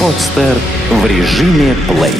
Подстер в режиме плей.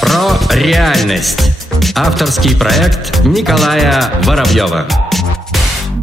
Про реальность. Авторский проект Николая Воробьева.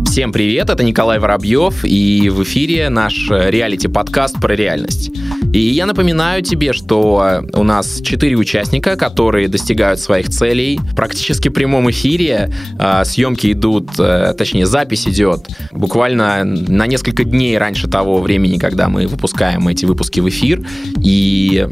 Всем привет, это Николай Воробьев, и в эфире наш реалити-подкаст про реальность. И я напоминаю тебе, что у нас четыре участника, которые достигают своих целей практически в прямом эфире. А, съемки идут, э, точнее, запись идет буквально на несколько дней раньше того времени, когда мы выпускаем эти выпуски в эфир. И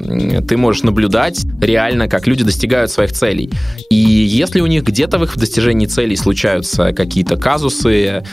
ты можешь наблюдать реально, как люди достигают своих целей. И если у них где-то в их достижении целей случаются какие-то казусы,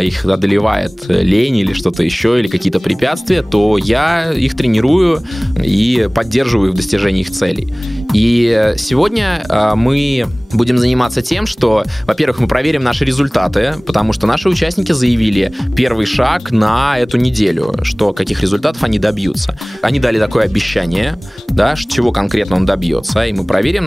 их одолевает лень или что-то еще, или какие-то препятствия, то я их тренирую мотивирую и поддерживаю в достижении их целей. И сегодня а, мы будем заниматься тем, что, во-первых, мы проверим наши результаты, потому что наши участники заявили первый шаг на эту неделю, что каких результатов они добьются. Они дали такое обещание, да, чего конкретно он добьется, и мы проверим,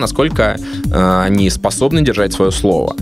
насколько э, они способны держать свое слово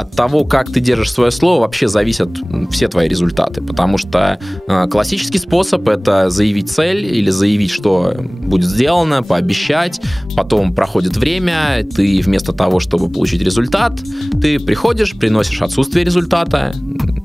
от того, как ты держишь свое слово, вообще зависят все твои результаты. Потому что э, классический способ это заявить цель или заявить, что будет сделано, пообещать. Потом проходит время, ты вместо того, чтобы получить результат, ты приходишь, приносишь отсутствие результата,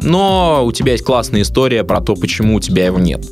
но у тебя есть классная история про то, почему у тебя его нет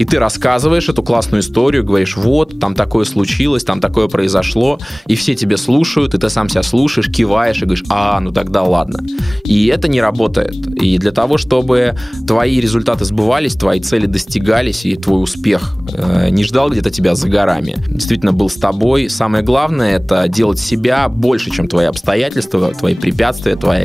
и ты рассказываешь эту классную историю, говоришь, вот, там такое случилось, там такое произошло, и все тебе слушают, и ты сам себя слушаешь, киваешь и говоришь, а, ну тогда ладно. И это не работает. И для того, чтобы твои результаты сбывались, твои цели достигались, и твой успех э, не ждал где-то тебя за горами, действительно был с тобой, самое главное это делать себя больше, чем твои обстоятельства, твои препятствия, твоя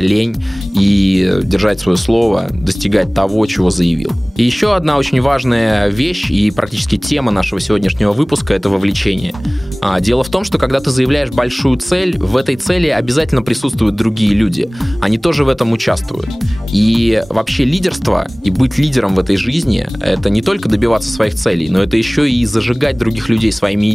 лень, и держать свое слово, достигать того, чего заявил. И еще одна очень важная вещь, вещь и практически тема нашего сегодняшнего выпуска — это вовлечение. А, дело в том, что когда ты заявляешь большую цель, в этой цели обязательно присутствуют другие люди. Они тоже в этом участвуют. И вообще лидерство и быть лидером в этой жизни — это не только добиваться своих целей, но это еще и зажигать других людей своими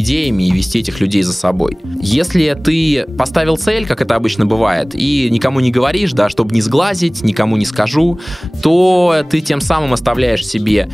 идеями и вести этих людей за собой. Если ты поставил цель, как это обычно бывает, и никому не говоришь, да, чтобы не сглазить, никому не скажу, то ты тем самым оставляешь себе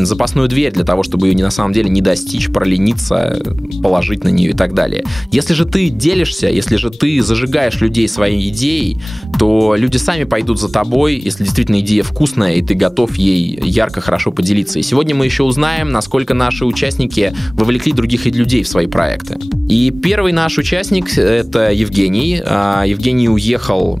запасную дверь для того, чтобы ее не на самом деле не достичь, пролениться, положить на нее и так далее. Если же ты делишься, если же ты зажигаешь людей своей идеей, то люди сами пойдут за тобой, если действительно идея вкусная, и ты готов ей ярко, хорошо поделиться. И сегодня мы еще узнаем, насколько наши участники вовлекли других людей в свои проекты. И первый наш участник — это Евгений. А, Евгений уехал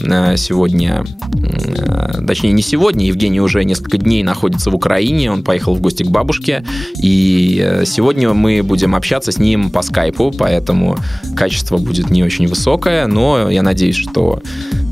э, сегодня, э, точнее, не сегодня, Евгений уже несколько дней находится в Украине, он поехал в гости к бабушке, бабушке. И э, сегодня мы будем общаться с ним по скайпу, поэтому качество будет не очень высокое, но я надеюсь, что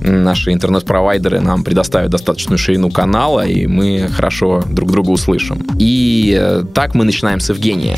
наши интернет-провайдеры нам предоставят достаточную ширину канала, и мы хорошо друг друга услышим. И э, так мы начинаем с Евгения.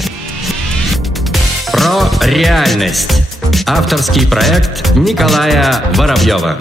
Про реальность. Авторский проект Николая Воробьева.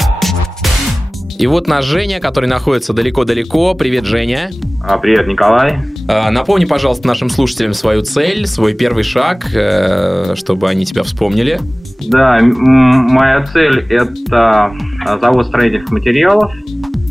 И вот наш Женя, который находится далеко-далеко. Привет, Женя. А, привет, Николай. А, напомни, пожалуйста, нашим слушателям свою цель, свой первый шаг, э, чтобы они тебя вспомнили. Да, моя цель – это а, завод строительных материалов.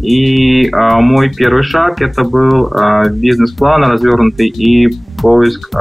И а, мой первый шаг – это был бизнес-план развернутый и поиск,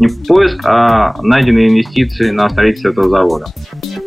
не поиск, а найденные инвестиции на строительство этого завода.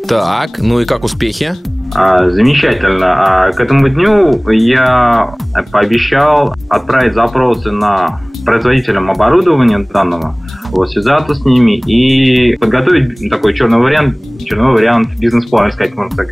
Так, ну и как успехи? А, замечательно. А к этому дню я пообещал отправить запросы на производителям оборудования данного, вот, связаться с ними и подготовить такой черный вариант, черный вариант бизнес-плана, сказать, можно так,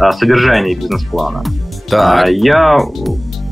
а, содержание бизнес-плана. Так. А, я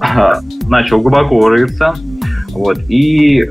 начал глубоко рыться, вот, и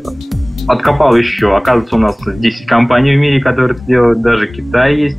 откопал еще. Оказывается, у нас 10 компаний в мире, которые это делают, даже Китай есть.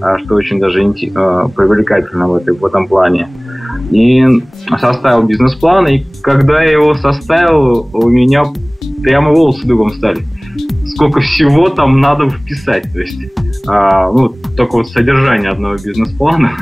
А, что очень даже а, привлекательно в, этом плане. И составил бизнес-план, и когда я его составил, у меня прямо волосы дыбом стали. Сколько всего там надо вписать, то есть, а, ну, только вот содержание одного бизнес-плана.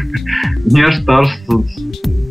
Мне аж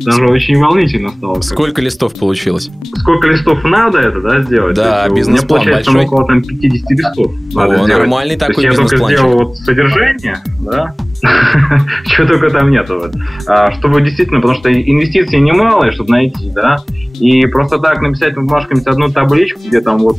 даже очень волнительно стало. Сколько листов получилось? Сколько листов надо это, да, сделать? Да, бизнес-план У меня получается большой. около там 50 листов. О, сделать. нормальный То такой есть я только сделал вот содержание, да, чего только там нету. Вот. А, чтобы действительно, потому что инвестиции немалые, чтобы найти, да, и просто так написать на бумажке одну табличку, где там вот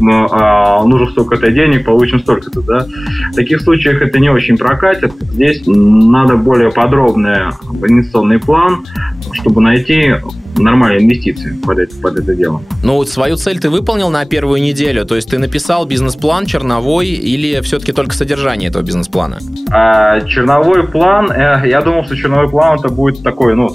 ну, а, нужно столько-то денег, получим столько-то, да. В таких случаях это не очень прокатит. Здесь надо более подробный инвестиционный план, чтобы найти нормальные инвестиции под это, под это дело. Ну, вот свою цель ты выполнил на первую неделю, то есть ты написал бизнес-план черновой или все-таки только содержание этого бизнес-плана? А, черновой план, э, я думал, что черновой план это будет такой, ну, в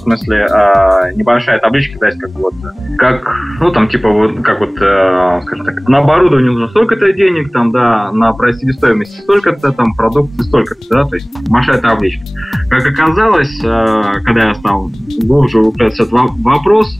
смысле, а, небольшая табличка, то есть как вот, как, ну, там, типа, вот, как вот, э, скажем так, на оборудование нужно столько-то денег, там, да, на себестоимость столько-то, там, продукты столько-то, да, то есть большая табличка. Как оказалось, э, когда я стал глубже углубляться в этот во- вопрос,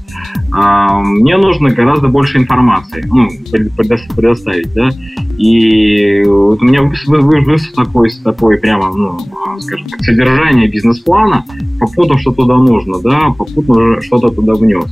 а, мне нужно гораздо больше информации, ну, предо- предоставить, да, и вот у меня вышел такой, такой прямо, ну, скажем так, содержание бизнес-плана, попутно, что туда нужно, да, попутно что-то туда внес.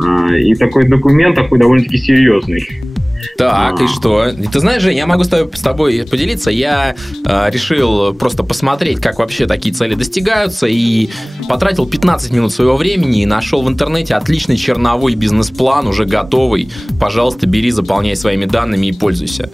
А, И такой документ такой довольно-таки серьезный. Так, и что? Ты знаешь, Жень, я могу с тобой, с тобой поделиться. Я э, решил просто посмотреть, как вообще такие цели достигаются, и потратил 15 минут своего времени и нашел в интернете отличный черновой бизнес-план, уже готовый. Пожалуйста, бери, заполняй своими данными и пользуйся.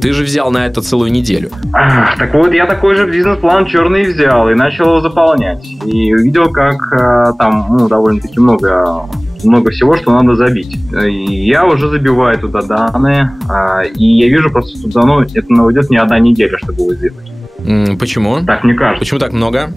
Ты же взял на это целую неделю. А, Так вот, я такой же бизнес-план черный взял и начал его заполнять. И увидел, как а, там ну, довольно-таки много, много всего, что надо забить. И я уже забиваю туда данные, а, и я вижу просто, что ну, это уйдет не одна неделя, чтобы его сделать. Почему? Так мне кажется. Почему так много?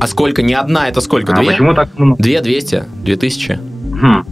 А сколько? Не одна, это сколько? А Две? почему так много? Две, двести, две тысячи. Хм.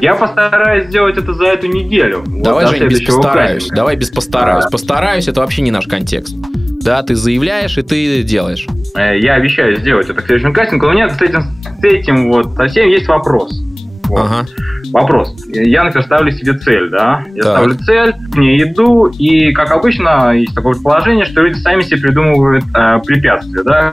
Я постараюсь сделать это за эту неделю. Вот Давай, до Жень, без постараюсь. кастинга. Давай без постараюсь. А. Постараюсь, это вообще не наш контекст. Да, ты заявляешь, и ты делаешь. Э, Я обещаю сделать это к следующему кастингу. У меня с этим, с этим вот совсем есть вопрос. Вот. Ага. Вопрос. Я, например, ставлю себе цель, да? Я Так. ставлю цель, к ней иду, и, как обычно, есть такое предположение, что люди сами себе придумывают э, препятствия, да,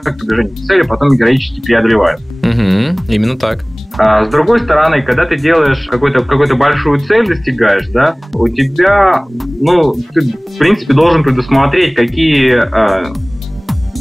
к продвижению к цели, потом героически преодолевают. Угу, именно так. А с другой стороны, когда ты делаешь какую-то какую большую цель, достигаешь, да, у тебя, ну, ты, в принципе, должен предусмотреть, какие... э,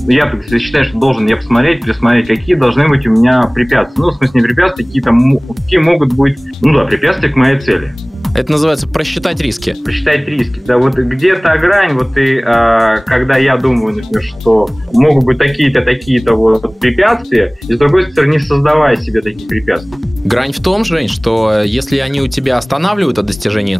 я так считаю, что должен я посмотреть, пересмотреть, какие должны быть у меня препятствия. Ну, в смысле, не препятствия, какие там, какие могут быть, ну да, препятствия к моей цели. Это называется просчитать риски. Посчитать риски. Да, вот где та грань, вот ты, э, когда я думаю, например, что могут быть такие-то, такие-то вот препятствия, и с другой стороны, не создавая себе такие препятствия. Грань в том, Жень, что если они у тебя останавливают от достижения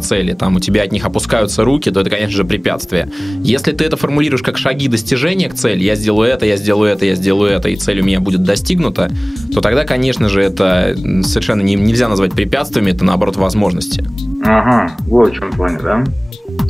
цели, там у тебя от них опускаются руки, то это, конечно же, препятствие. Если ты это формулируешь как шаги достижения к цели, я сделаю это, я сделаю это, я сделаю это, и цель у меня будет достигнута, то тогда, конечно же, это совершенно не- нельзя назвать препятствиями, это, наоборот, возможности. Ага, вот в чем плане, да?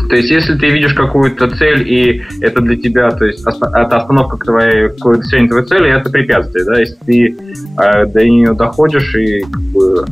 То есть, если ты видишь какую-то цель, и это для тебя, то есть, это остановка к твоей, к достижению твоей цели, это препятствие, да? Если ты э, до нее доходишь и как бы,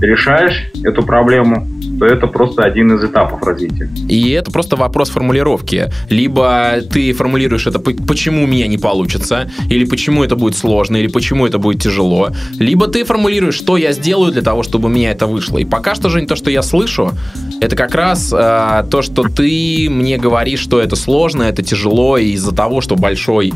решаешь эту проблему, то это просто один из этапов развития. И это просто вопрос формулировки. Либо ты формулируешь это, почему у меня не получится, или почему это будет сложно, или почему это будет тяжело. Либо ты формулируешь, что я сделаю для того, чтобы у меня это вышло. И пока что, Жень, то, что я слышу, это как раз э, то, что ты мне говоришь, что это сложно, это тяжело, и из-за того, что большой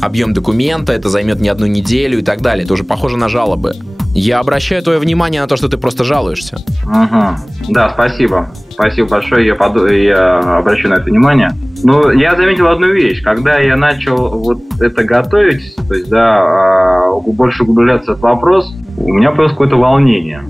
объем документа, это займет не одну неделю и так далее. Это уже похоже на жалобы. Я обращаю твое внимание на то, что ты просто жалуешься. Ага. Да, спасибо. Спасибо большое, я, поду- я обращу на это внимание. Ну, я заметил одну вещь. Когда я начал вот это готовить, то есть, да, а, больше углубляться этот вопрос, у меня появилось какое-то волнение.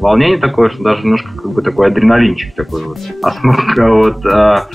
Волнение такое, что даже немножко как бы такой адреналинчик такой вот. Осмотка вот... а,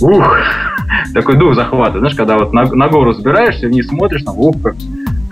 ух! Такой дух захвата. Знаешь, когда вот на, на гору забираешься, вниз смотришь, там, ух, как...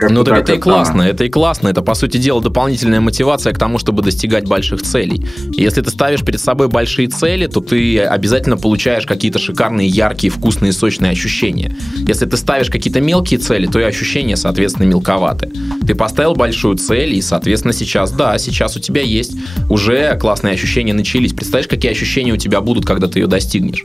как Ну так так это и классно, самое. это и классно. Это, по сути дела, дополнительная мотивация к тому, чтобы достигать больших целей. Если ты ставишь перед собой большие цели, то ты обязательно получаешь какие-то шикарные, яркие, вкусные, сочные ощущения. Если ты ставишь какие-то мелкие цели, то и ощущения, соответственно, мелковаты. Ты поставил большую цель, и, соответственно, сейчас, да, сейчас у тебя есть уже классные ощущения начались. Представляешь, какие ощущения у тебя будут, когда ты ее достигнешь?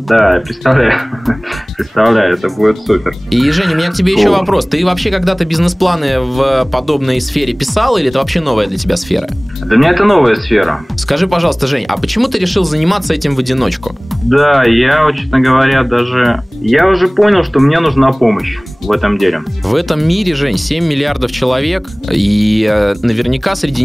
Да, представляю. представляю, это будет супер. И, Женя, у меня к тебе еще О. вопрос. Ты вообще когда-то бизнес бизнес-планы в подобной сфере писал, или это вообще новая для тебя сфера? Для меня это новая сфера. Скажи, пожалуйста, Жень, а почему ты решил заниматься этим в одиночку? Да, я, честно говоря, даже... Я уже понял, что мне нужна помощь в этом деле. В этом мире, Жень, 7 миллиардов человек, и э, наверняка среди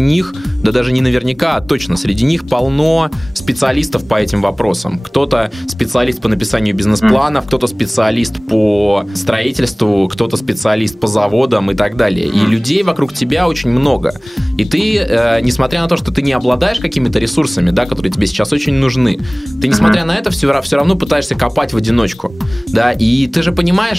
них, да даже не наверняка, а точно, среди них полно специалистов по этим вопросам. Кто-то специалист по написанию бизнес-планов, mm. кто-то специалист по строительству, кто-то специалист по заводам и так далее. И людей вокруг тебя очень много. И ты, э, несмотря на то, что ты не обладаешь какими-то ресурсами, да, которые тебе сейчас очень нужны, ты, несмотря на это, все, все равно пытаешься копать в одиночку. Да, и ты же понимаешь,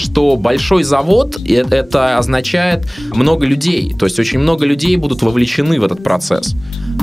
что большой завод это означает много людей. То есть очень много людей будут вовлечены в этот процесс.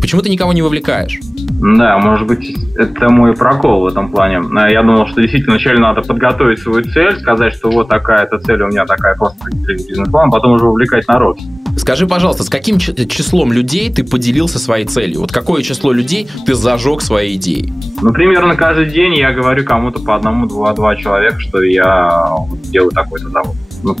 Почему ты никого не вовлекаешь? Да, может быть, это мой прокол в этом плане. Я думал, что действительно вначале надо подготовить свою цель, сказать, что вот такая-то цель у меня такая классная бизнес-план, потом уже вовлекать народ. Скажи, пожалуйста, с каким числом людей ты поделился своей целью? Вот какое число людей ты зажег своей идеей? Ну, примерно каждый день я говорю кому-то по одному-два-два человека, что я делаю такой-то завод. Ну, в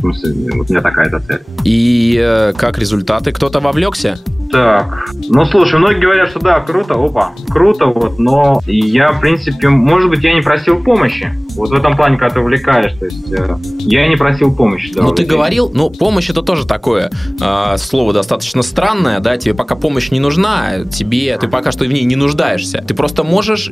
смысле, вот у меня такая-то цель. И э, как результаты? Кто-то вовлекся? Так, ну слушай, многие говорят, что да, круто, опа, круто, вот, но я, в принципе, может быть, я не просил помощи. Вот в этом плане, когда ты увлекаешь, то есть э, я не просил помощи. Да, ну, ты говорил, ну, помощь это тоже такое э, слово достаточно странное, да, тебе пока помощь не нужна, тебе, ты пока что в ней не нуждаешься. Ты просто можешь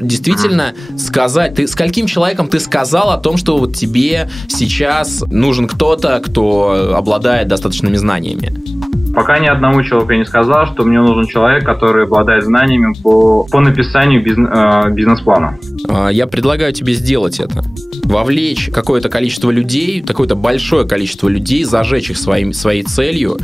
действительно сказать, ты с каким человеком ты сказал о том, что вот тебе сейчас нужен кто-то, кто обладает достаточными знаниями? Пока ни одному человеку я не сказал, что мне нужен человек, который обладает знаниями по, по написанию бизнес, э, бизнес-плана. А, я предлагаю тебе сделать это. Вовлечь какое-то количество людей, какое-то большое количество людей, зажечь их своим, своей целью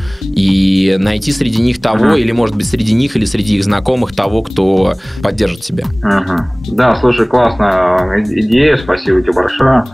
и найти среди них того, uh-huh. или, может быть, среди них или среди их знакомых того, кто поддержит тебя. Uh-huh. Да, слушай, классная идея, спасибо тебе большое.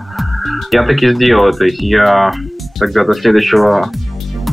Я таки сделаю, то есть я тогда до следующего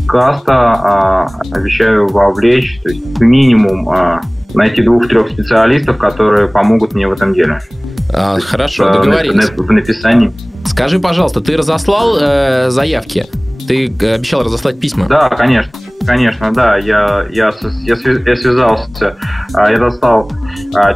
каста а, обещаю вовлечь, то есть минимум а, найти двух-трех специалистов, которые помогут мне в этом деле. А, хорошо, а, договорились. В, в написании. Скажи, пожалуйста, ты разослал э, заявки? Ты э, обещал разослать письма? Да, конечно. Конечно, да, я, я, я, я связался, я достал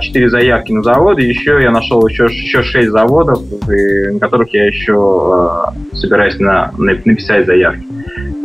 четыре заявки на заводы, еще я нашел еще, еще шесть заводов, на которых я еще собираюсь на, написать заявки.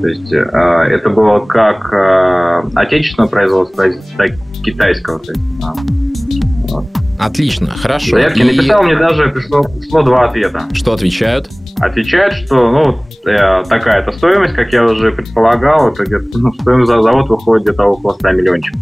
То есть э, это было как э, отечественного производства, так и китайского. То есть, вот. Отлично, хорошо. Заявки и... написал, мне даже пришло, пришло два ответа. Что отвечают? Отвечают, что ну, э, такая-то стоимость, как я уже предполагал, это где-то ну, стоимость за завод выходит где-то около 100 миллиончиков.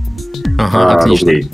Ага, э, отлично. Рублей.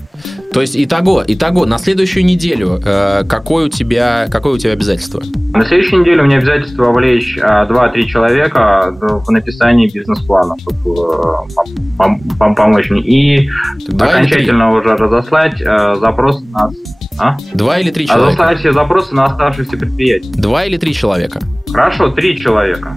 То есть итого, итого на следующую неделю э, какое, у тебя, какое у тебя обязательство? На следующей неделе у меня обязательство вовлечь э, 2-3 человека в написании бизнес-плана, чтобы э, пом- помочь мне. И так окончательно уже разослать э, запрос на... А? Два или три человека? Разослать все запросы на оставшиеся предприятия. Два или три человека? Хорошо, три человека.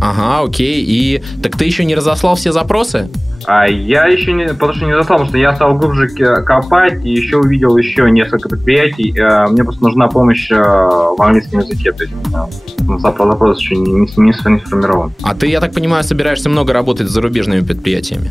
Ага, окей. И так ты еще не разослал все запросы? А я еще не, потому что не разослал, потому что я стал глубже копать и еще увидел еще несколько предприятий. Э, мне просто нужна помощь э, в английском языке, то есть э, запрос еще не, не, не сформирован. А ты, я так понимаю, собираешься много работать с зарубежными предприятиями?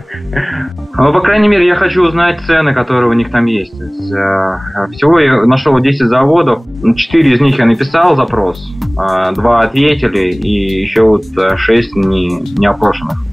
Ну, по крайней мере, я хочу узнать цены, которые у них там есть. есть э, всего я нашел 10 заводов, 4 из них я написал запрос, э, 2 ответили, и еще вот 6 не, не опрошенных.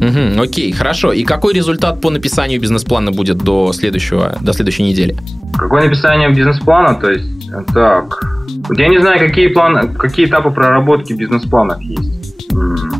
Угу, окей, хорошо. И какой результат по написанию бизнес-плана будет до следующего, до следующей недели? Какое написание бизнес-плана? То есть, так, я не знаю, какие планы, какие этапы проработки бизнес-планов есть.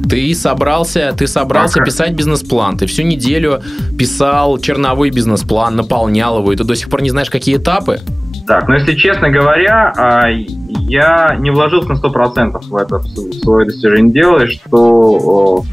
Ты собрался, ты собрался писать бизнес-план, ты всю неделю писал черновой бизнес-план, наполнял его, и ты до сих пор не знаешь, какие этапы? Так, ну если честно говоря, а, я не вложился на 100% в это в свое достижение дела, что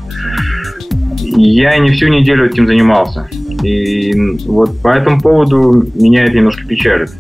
я не всю неделю этим занимался. И вот по этому поводу меня это немножко печалит.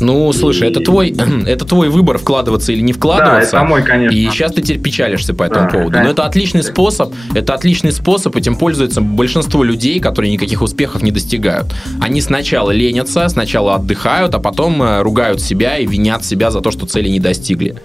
Ну, слушай, это твой, это твой выбор, вкладываться или не вкладываться. Да, это мой, конечно. И сейчас ты теперь печалишься по этому Да, поводу. Но конечно. это отличный способ, это отличный способ, этим пользуется большинство людей, которые никаких успехов не достигают. Они сначала ленятся, сначала отдыхают, а потом э, ругают себя и винят себя за то, что цели не достигли.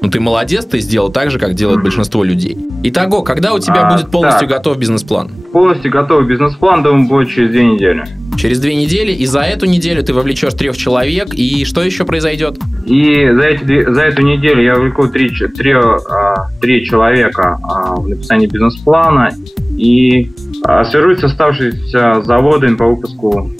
Ну, ты молодец, ты сделал так же, как делает большинство людей. Итого, когда у тебя А, будет полностью так. готов бизнес-план? Полностью готовый бизнес-план, думаю, будет через две недели. Через две недели, и за эту неделю ты вовлечешь трех человек, и что еще произойдет? И за, эти, за эту неделю я влеку три, три, а, три человека а, в написании бизнес-плана и а, свяжусь с оставшимися заводами по выпуску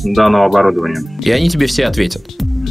данного оборудования. И они тебе все ответят.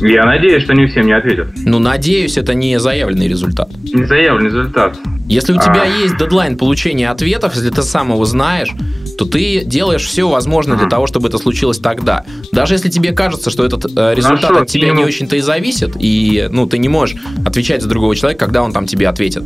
Я надеюсь, что не все мне ответят. Ну, надеюсь, это не заявленный результат. Не заявлен результат. Если у тебя А. есть дедлайн получения ответов, если ты сам его знаешь, то ты делаешь все возможное для того, чтобы это случилось тогда. Даже если тебе кажется, что этот э, результат Хорошо, от тебя не очень-то и зависит, и ну, ты не можешь отвечать за другого человека, когда он там тебе ответит.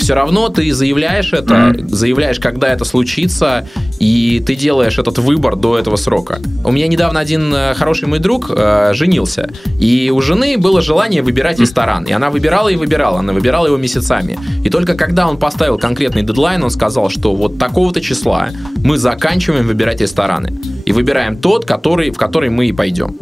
Все равно ты заявляешь это, Мгм. заявляешь, когда это случится, и ты делаешь этот выбор до этого срока. У меня недавно один э, хороший мой друг э, женился, и у жены было желание выбирать ресторан, и она выбирала и выбирала, она выбирала его месяцами. И только когда он поставил конкретный дедлайн, он сказал, что вот такого-то числа мы заканчиваем выбирать рестораны. И выбираем тот, который, в который мы и пойдем.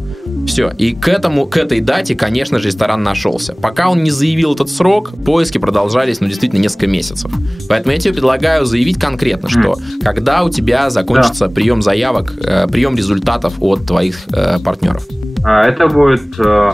Все. И к этому, к этой дате, конечно же, ресторан нашелся. Пока он не заявил этот срок, поиски продолжались, ну, действительно, несколько месяцев. Поэтому я тебе предлагаю заявить конкретно, что когда у тебя закончится прием заявок, э, прием результатов от твоих э, партнеров. А, это будет э,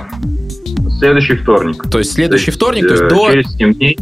следующий вторник. То есть следующий вторник, то есть э, до Через 7 дней.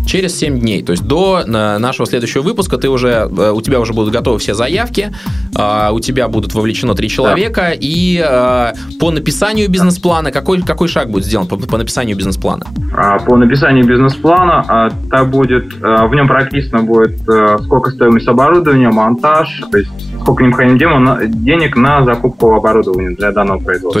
Через 7 дней. То есть до э, нашего следующего выпуска ты уже, э, у тебя уже будут готовы все заявки, э, у тебя будут вовлечено три человека, и э, по написанию бизнес-плана, какой, какой шаг будет сделан по, по написанию бизнес-плана? А, По написанию бизнес-плана, а, там будет, а, в нем прописано будет, а, сколько стоимость оборудования, монтаж, то есть сколько необходимо денег на закупку оборудования для данного То производства.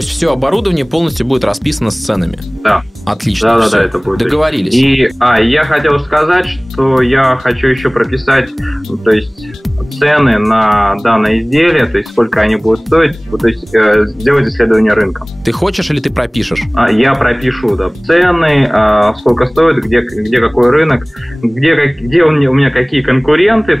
есть все оборудование полностью будет расписано с ценами. Да. Отлично. Да, да, всё. да, это будет. Договорились. И а, я хотел сказать, что я хочу еще прописать, ну, то есть цены на данное изделие, то есть сколько они будут стоить, то есть э, сделать исследование рынка. Ты хочешь или ты пропишешь? А, я пропишу да, цены, а, сколько стоит, где, где какой рынок, где, как- где у меня, у меня какие конкуренты, в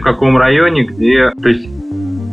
каком районе, где... То есть,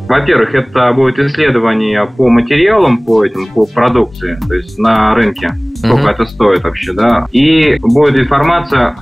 во-первых, это будет исследование по материалам, по, этим, по продукции, то есть на рынке, сколько Мгм. это стоит вообще, да. И будет информация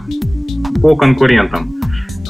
по конкурентам.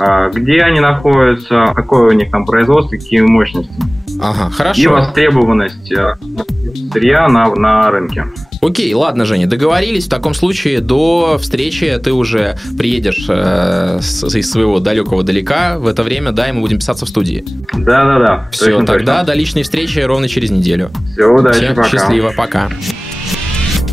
А, Где они находятся, какое у них там производство, какие мощности. Ага, И хорошо. востребованность а, сырья на, на рынке. Окей, ладно, Женя, договорились. В таком случае до встречи ты уже приедешь э, с- из своего далекого далека. В это время, да, и мы будем писаться в студии. Да-да-да. Все, точно, тогда точно. до личной встречи ровно через неделю. Все, удачи, Всем пока. счастливо, пока.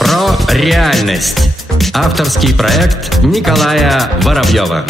Про реальность. Авторский проект Николая Воробьева.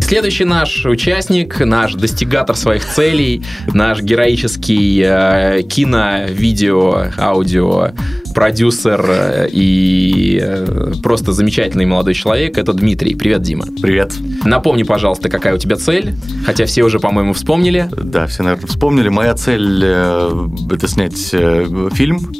Следующий наш участник, наш достигатор своих целей, наш героический э, кино, видео, аудио, продюсер э, и э, просто замечательный молодой человек, это Дмитрий. Привет, Дима. Привет. Напомни, пожалуйста, какая у тебя цель, хотя все уже, по-моему, вспомнили. Да, все, наверное, вспомнили. Моя цель э, это снять э, фильм,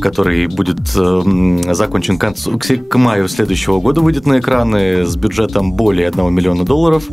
который будет э, закончен к, концу, к, маю следующего года, выйдет на экраны с бюджетом более 1 миллиона долларов.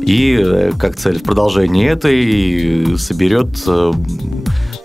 И э, как цель в продолжении этой соберет э,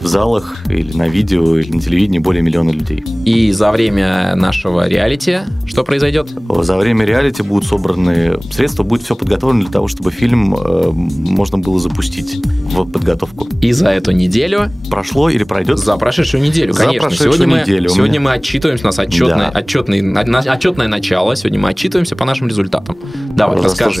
в залах или на видео, или на телевидении более миллиона людей. И за время нашего реалити что произойдет? За время реалити будут собраны средства, будет все подготовлено для того, чтобы фильм э, можно было запустить в подготовку. И за эту неделю, Прошло или пройдет? за прошедшую неделю, За конечно. прошедшую сегодня неделю мы, сегодня меня- мы отчитываемся, у нас отчетное, Да. на- отчетное начало, сегодня мы отчитываемся по нашим результатам. Давай, Зас- расскажи.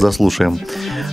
Заслушаем.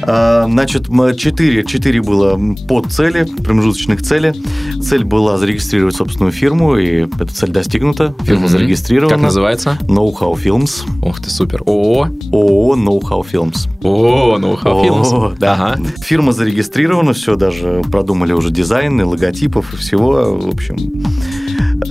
А, Значит, мы четыре, четыре было под цели, промежуточных цели. Цель была зарегистрировать собственную фирму, и эта цель достигнута. Фирма Мгм. зарегистрирована. Как называется? Know-how Films. Ух ты, супер. ООО. ООО Know-how Films. О, ну О, да. Ага. Фирма зарегистрирована, все, даже продумали уже дизайны, логотипов и всего. В общем,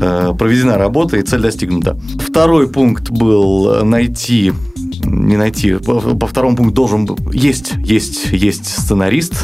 э, проведена работа и цель достигнута. Второй пункт был найти не найти. По, по второму пункту должен. Есть, есть, есть сценарист.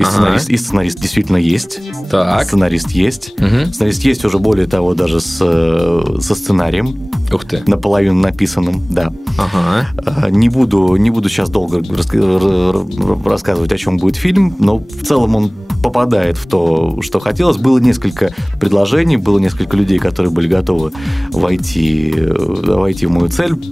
И, Ага. сценарист, и сценарист действительно есть. Так. Сценарист есть. Мгм. Сценарист есть уже более того даже с, э, со сценарием, Ух ты. наполовину написанным, да. Ага. Э, Не буду, не буду сейчас долго раска- рассказывать, о чем будет фильм, но в целом он попадает в то, что хотелось. Было несколько предложений, было несколько людей, которые были готовы войти, э, войти в мою цель,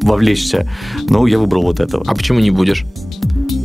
вовлечься, но я выбрал вот этого. А почему не будешь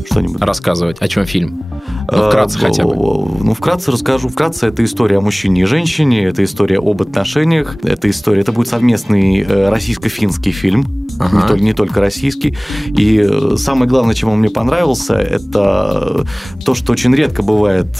Что-нибудь. рассказывать, о чем фильм? Ну, вкратце Э, хотя бы. Ну, вкратце расскажу. Вкратце это история о мужчине и женщине, это история об отношениях, это история, это будет совместный э, российско-финский фильм, Ага. не, только, не только российский. И э, самое главное, чем он мне понравился, это то, что очень редко бывает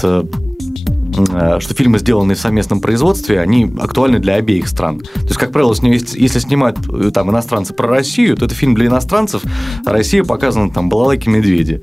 что фильмы, сделанные в совместном производстве, они актуальны для обеих стран. То есть, как правило, если снимают э, там иностранцы про Россию, то это фильм для иностранцев, а Россия показана там балалайки медведи.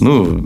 Ну,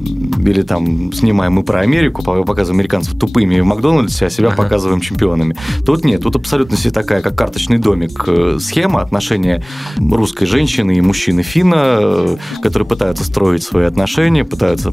или там снимаем мы про Америку, по- показываем американцев тупыми в Макдональдсе, а себя Ага. показываем чемпионами. Тут нет, тут абсолютно себе такая, как карточный домик, э, схема отношения русской женщины и мужчины финна, э, которые пытаются строить свои отношения, пытаются,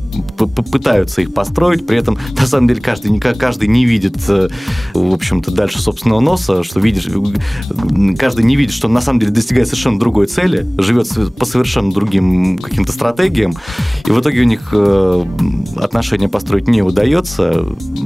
пытаются их построить, при этом, на самом деле, каждый, не- каждый не видит, э, в общем-то, дальше собственного носа, что видишь, каждый не видит, что он на самом деле достигает совершенно другой цели, живет по совершенно другим каким-то стратегиям, и в итоге у них э, отношения построить не удается.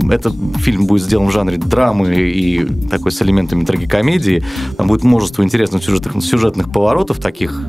Этот фильм будет сделан в жанре драмы и такой с элементами трагикомедии. Там будет множество интересных сюжетных, сюжетных поворотов таких,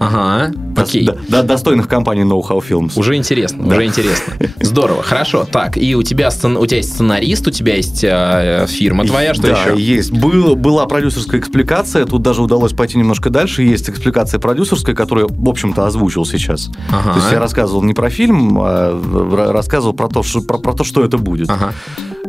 Ага. Окей. да- да- достойных компании Know How Films. Уже интересно, Да. уже интересно. Здорово, хорошо. Так, и у тебя, сцен- у тебя есть сценарист, у тебя есть э, фирма твоя, что да, еще? есть. Был, была продюсерская экспликация, тут даже удалось пойти немножко дальше. Есть экспликация продюсерская, которую в общем-то, озвучил сейчас. Ага. То есть я рассказывал не про фильм, а рассказывал про то, что, про, про то, что это будет. Ага.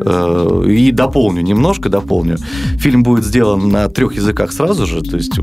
Э, И дополню, немножко дополню. Фильм будет сделан на трех языках сразу же, то есть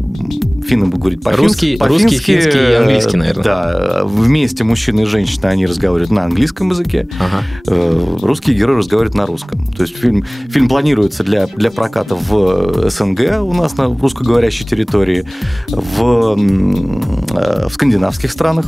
финны будут говорить Русский- по-фински. русский, по-фински, финский и английский, э, наверное. Да, вместе мужчина и женщина, они разговаривают на английском языке, Ага. Э, русские герои разговаривают на русском. То есть фильм, фильм планируется для, для проката в СНГ у нас на русскоговорящей территории, в, э, в скандинавских странах,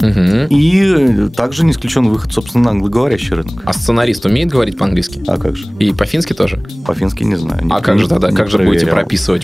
Мгм. и также не исключен выход, собственно, на англоговорящий рынок. А сценарист умеет говорить по-английски? А как же? И по-фински тоже? По-фински не знаю. Не- А как же тогда? Как же будете прописывать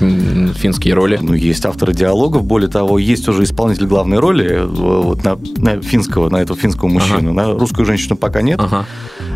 финские роли? Ну, есть авторы диалогов, более того, есть уже исполнитель главной роли э, вот на, на финского, на этого финского мужчину. На русскую женщину пока нет, Ага.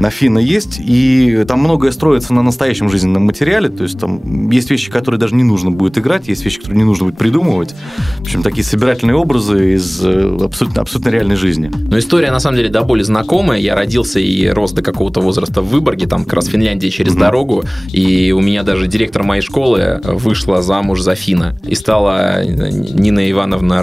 на финна есть, и там многое строится на настоящем жизненном материале, то есть там есть вещи, которые даже не нужно будет играть, есть вещи, которые не нужно будет придумывать. В общем, такие собирательные образы из э, абсолютно, абсолютно реальной жизни. Но история, на самом деле, до боли знакомая. Я родился и рос до какого-то возраста в Выборге, там как раз Финляндия через Мгм. дорогу. И у меня даже директор моей школы вышла замуж за Фина. И стала Нина Ивановна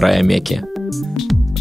Раямеки.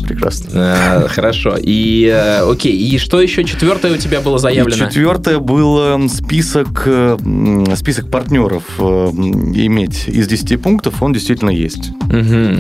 Прекрасно. Э, Хорошо. И, э, окей, и что еще четвертое у тебя было заявлено? четвертое было список, э, м, список партнеров э, м, иметь из 10 пунктов, он действительно есть.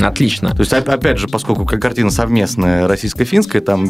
Отлично. То есть, оп- опять же, поскольку как картина совместная российско-финская, там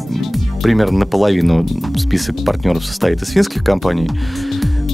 примерно наполовину список партнеров состоит из финских компаний.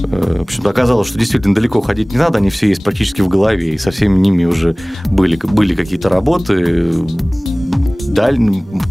Э, В общем-то, оказалось, что действительно далеко ходить не надо, они все есть практически в голове, и со всеми ними уже были, были какие-то работы, э, даль,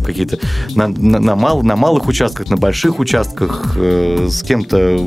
какие-то на, на, на мал- на малых участках, на больших участках, э, с кем-то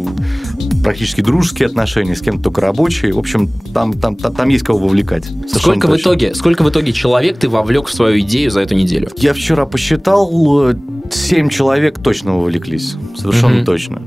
практически дружеские отношения, с кем-то только рабочие. В общем, там, там, там, там есть кого вовлекать. Сколько в, итоге, сколько в итоге человек ты вовлек в свою идею за эту неделю? Я вчера посчитал, э, семь человек точно вовлеклись. Совершенно Мгм. точно.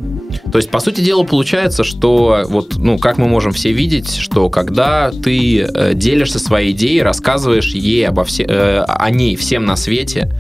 То есть, по сути дела, получается, что вот, ну, как мы можем все видеть, что когда ты э, делишься своей идеей, рассказываешь ей обо все, э, о ней всем на свете,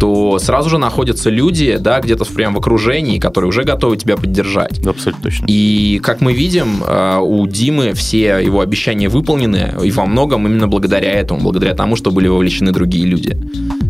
то сразу же находятся люди, да, где-то прям в окружении, которые уже готовы тебя поддержать. Да, Абсолютно точно. И, как мы видим, э, у Димы все его обещания выполнены, и во многом именно благодаря этому, благодаря тому, что были вовлечены другие люди.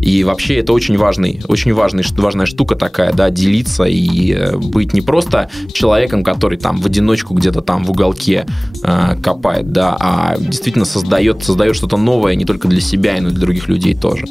И вообще это очень важный, очень важный, важная штука такая, да, делиться и быть не просто человеком, который там в одиночку где-то там в уголке э, копает, да, а действительно создает, создает что-то новое не только для себя, но и для других людей тоже.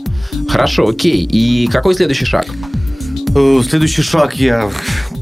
Хорошо, окей. И какой следующий шаг? Э, Следующий шаг я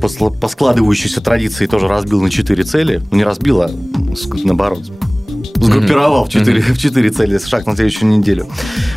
по, складывающейся традиции тоже разбил на четыре цели. Ну, не разбил, а наоборот. Сгруппировал в четыре в четыре цели шаг на следующую неделю.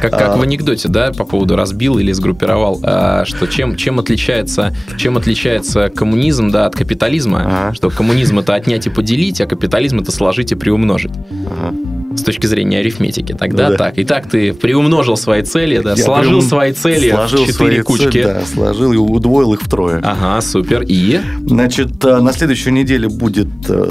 Как, как А. в анекдоте, да, по поводу разбил или сгруппировал, а, что чем, чем, отличается, чем отличается коммунизм да, от капитализма, Ага. что коммунизм это отнять и поделить, а капитализм это сложить и приумножить. Ага. С точки зрения арифметики. Тогда Ну да. так. Итак, ты приумножил свои цели, да, Я сложил прям свои цели сложил в четыре кучки. цели, да, сложил и удвоил их втрое. Ага, супер. И? Значит, э, на следующей неделе будет э,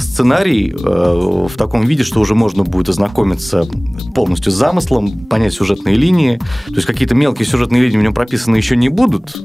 сценарий э, в таком виде, что уже можно будет ознакомиться полностью с замыслом, понять сюжетные линии. То есть какие-то мелкие сюжетные линии в нем прописаны еще не будут,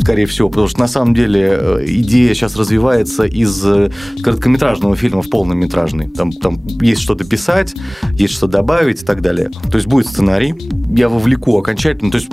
скорее всего, потому что на самом деле э, идея сейчас развивается из э, короткометражного фильма в полнометражный. Там, там есть что-то писать, есть что добавить и так далее. То есть будет сценарий, я вовлеку окончательно. То есть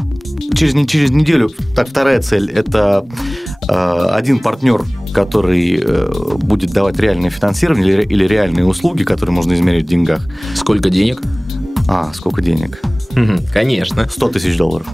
через, через неделю, так, вторая цель, это э, один партнер, который э, будет давать реальное финансирование или, или реальные услуги, которые можно измерить в деньгах. Сколько денег? А, сколько денег? Конечно. 100 тысяч долларов.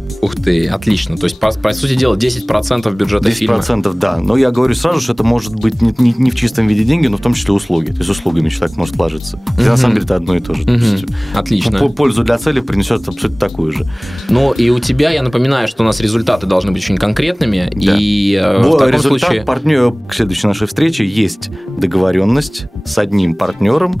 Ух ты, отлично. То есть, по, по сути дела, 10% бюджета 10% фильма. да. Но я говорю сразу, что это может быть не, не- не в чистом виде деньги, но в том числе услуги. То есть услугами человек может вложиться. Хотя на Мгм. самом деле это одно и то же. То Мгм, есть, Отлично. по- Пользу для цели принесет абсолютно такую же. Ну, и у тебя, я напоминаю, что у нас результаты должны быть очень конкретными. Да. И э, Во- в таком результат случае... партнер к следующей нашей встрече есть договоренность с одним партнером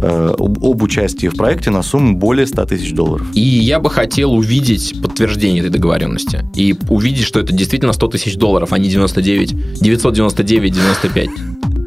э, об, об участии в проекте на сумму более 100 тысяч долларов. И я бы хотел увидеть подтверждение этой договоренности. И увидеть, что это действительно 100 тысяч долларов, а не 99, 999, 95.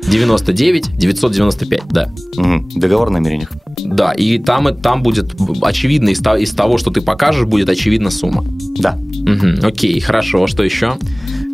99, 995, да. Мгм. Договор о намерениях. Да, и там, и- там будет очевидно, из, из того, что ты покажешь, будет очевидна сумма. Да. Мгм, окей, хорошо, что еще?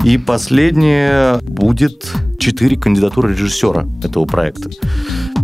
И последнее будет четыре кандидатуры режиссера этого проекта.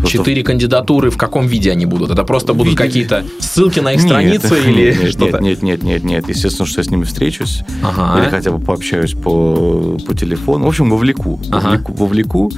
Четыре кандидатуры, в каком виде они будут? Это просто будут Виде- какие-то ссылки на их Нет, страницы или нет, что-то? Нет, нет, нет, нет, нет. Естественно, что я с ними встречусь. Ага. Или хотя бы пообщаюсь по, по телефону. В общем, вовлеку. Ага. Вовлеку. вовлеку.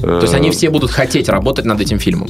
То есть они все будут хотеть работать над этим фильмом.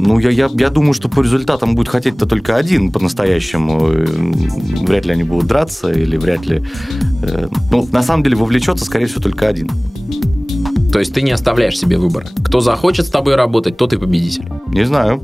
Ну, я, я, я думаю, что по результатам будет хотеть-то только один по-настоящему. Э, Вряд ли они будут драться, или вряд ли... э, Ну, на самом деле, вовлечется, скорее всего, только один. То есть ты не оставляешь себе выбора. Кто захочет с тобой работать, тот и победитель. Не знаю.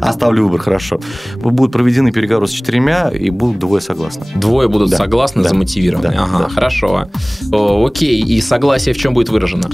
Оставлю выбор, хорошо. Будут проведены переговоры с четырьмя, и будут двое согласны. Двое будут Да, согласны, да, замотивированы. да, ага, да. хорошо. О, окей, и согласие в чем будет выражено?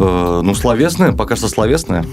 Э, ну, словесное, пока что словесное.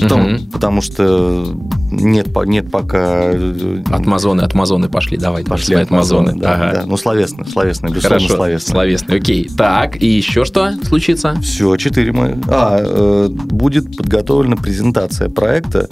Потому, Мгм. потому что нет, нет пока... э, Отмазоны, отмазоны пошли, давай. Пошли свои отмазоны. Да, Ага. да. Ну, словесное, словесное, безусловно, Хорошо, словесное. словесный, окей. Так, и еще что случится? Все, четыре мы. А, э, будет подготовлена презентация проекта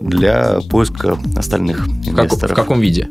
для поиска остальных В, как- инвесторов. в каком виде?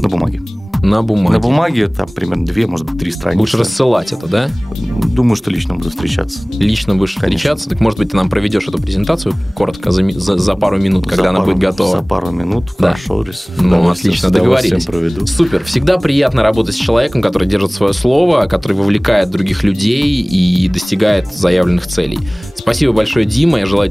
На бумаге. На бумаге. На бумаге там примерно две, может быть, три страницы. Будешь рассылать это, да? Думаю, что лично буду встречаться. Лично будешь Конечно. встречаться. Так, может быть, ты нам проведешь эту презентацию коротко, за, за- за пару минут, когда За она пару- будет готова. За пару минут. Да. Хорошо, Рис. Ну, отлично, договорились. проведу. Супер. Всегда приятно работать с человеком, который держит свое слово, который вовлекает других людей и достигает заявленных целей. Спасибо большое, Дима. Я желаю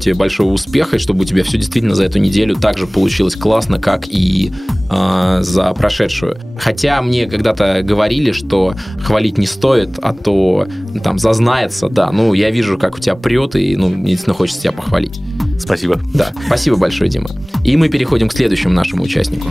тебе большого успеха, и чтобы у тебя все действительно за эту неделю так же получилось классно, как и э, за прошедшую. Хотя мне когда-то говорили, что хвалить не стоит, а то ну, там зазнается. Да, ну я вижу, как у тебя прет, и ну, мне действительно хочется тебя похвалить. Спасибо. Да, спасибо большое, Дима. И мы переходим к следующему нашему участнику.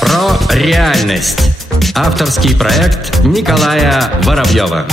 Про реальность. Авторский проект Николая Воробьева.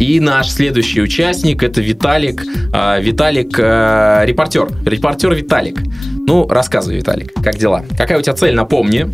И наш следующий участник это Виталик. А, Виталик э, репортер. Репортер Виталик. Ну, рассказывай, Виталик, как дела? Какая у тебя цель, напомни.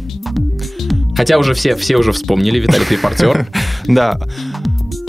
Хотя уже все, все уже вспомнили, Виталик репортер. Да.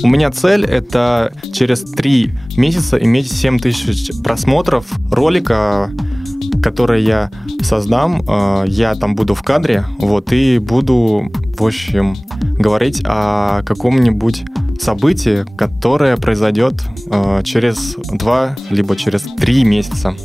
У меня цель это через три месяца иметь 7 тысяч просмотров ролика, который я создам. Э, Я там буду в кадре, вот, и буду, в общем, говорить о каком-нибудь событии, которое произойдет э, через два либо через три месяца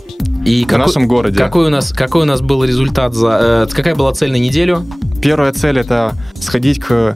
И в какой, нашем городе. какой у нас какой у нас был результат за э, какая была цель на неделю? Первая цель это сходить к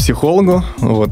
психологу. Вот.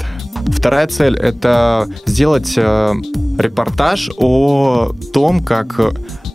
Вторая цель это сделать э, репортаж о том, как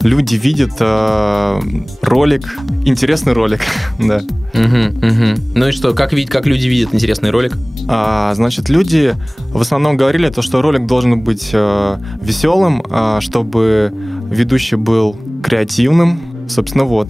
люди видят э, ролик, интересный ролик, да. Мгм, мгм. Ну и что, как, вид- как люди видят интересный ролик? А, значит, люди в основном говорили то, что ролик должен быть э, веселым, а, чтобы ведущий был креативным. Собственно, вот.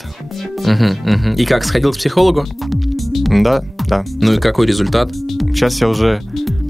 Мгм, мгм. И как, сходил к психологу? Да, да. Ну и какой результат? Сейчас я уже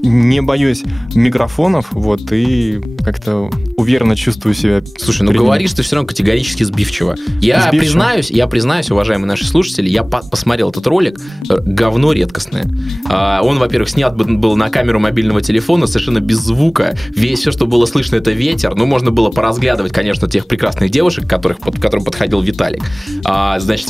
не боюсь микрофонов, вот, и как-то уверенно чувствую себя. Слушай, ну говоришь ты все равно категорически сбивчиво. Я Сбивчиво? признаюсь, я признаюсь, уважаемые наши слушатели, я по- посмотрел этот ролик, э, говно редкостное. А, он, во-первых, снят был на камеру мобильного телефона, совершенно без звука. Весь все, что было слышно, это ветер. Ну, можно было поразглядывать, конечно, тех прекрасных девушек, которых, под, к которым подходил Виталик. А, значит,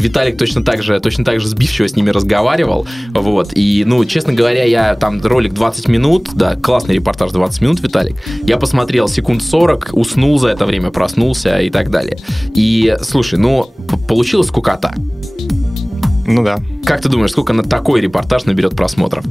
Виталик точно так же, точно так же сбивчиво с ними разговаривал. Вот. И, ну, честно говоря, я там ролик 20 минут, да, классный репортаж 20 минут, Виталик. Я посмотрел секунд 40, уснул за это время, проснулся и так далее. И, слушай, ну, получилась скукота. Ну да, Как ты думаешь, сколько на такой репортаж наберет просмотров?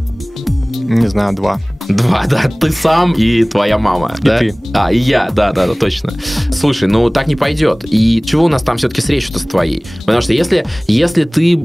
Не знаю, два. Два, да, ты сам и твоя мама. И да? ты. А, и я, да, да, да, точно. Слушай, ну так не пойдет. И чего у нас там все-таки с речью-то с твоей? Потому что если, если ты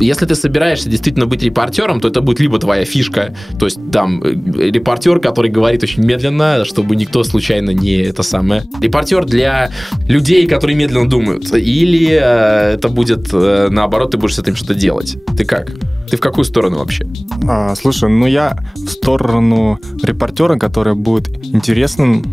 если ты собираешься действительно быть репортером, то это будет либо твоя фишка, то есть там э, репортер, который говорит очень медленно, чтобы никто случайно не это самое. Репортер для людей, которые медленно думают. Или э, это будет э, наоборот, ты будешь с этим что-то делать. Ты как? Ты в какую сторону вообще? А, слушай, ну я в сторону репортера, который будет интересным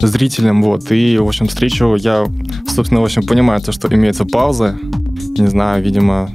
зрителям, вот, и, в общем, встречу я, собственно, в общем, понимаю то, что имеется пауза, не знаю, видимо,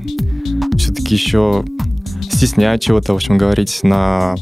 все-таки еще стесняют чего-то, в общем, говорить на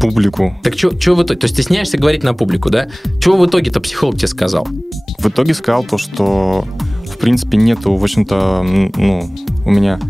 публику. Так что в итоге? То есть стесняешься говорить на публику, да? Чего в итоге-то психолог тебе сказал? В итоге сказал то, что, в принципе, нету, в общем-то, ну, у меня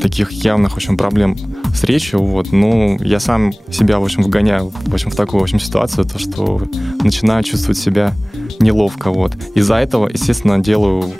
таких явных, в общем, проблем с речью, вот, ну, я сам себя, в общем, вгоняю, в общем, в такую, в общем, ситуацию, то, что начинаю чувствовать себя неловко, вот. Из-за этого, естественно, делаю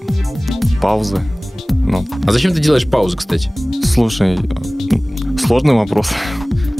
паузы. Ну, А зачем ты делаешь паузу, кстати? слушай, сложный вопрос.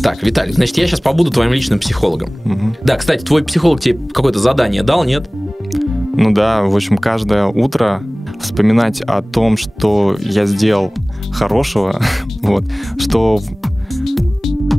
Так, Виталий, значит, я сейчас побуду твоим личным психологом. Мгм. Да, кстати, твой психолог тебе какое-то задание дал, нет? Ну да, в общем, каждое утро вспоминать о том, что я сделал хорошего, вот, что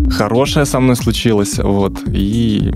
хорошее со мной случилось, вот, и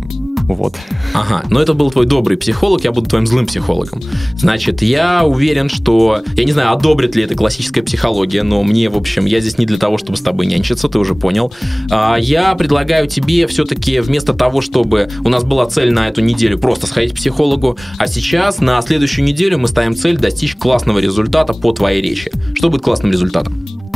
вот. Ага, но это был твой добрый психолог, я буду твоим злым психологом. Значит, я уверен, что... Я не знаю, одобрит ли это классическая психология, но мне, в общем, я здесь не для того, чтобы с тобой нянчиться, ты уже понял. А, я предлагаю тебе все-таки вместо того, чтобы у нас была цель на эту неделю просто сходить к психологу, а сейчас на следующую неделю мы ставим цель достичь классного результата по твоей речи. Что будет классным результатом?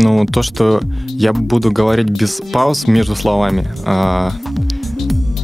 Ну, то, что я буду говорить без пауз между словами, а,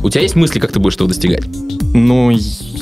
У тебя есть мысли, как ты будешь этого достигать? ну,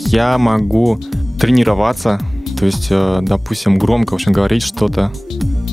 я могу тренироваться, то есть, э, допустим, громко, в общем, говорить что-то,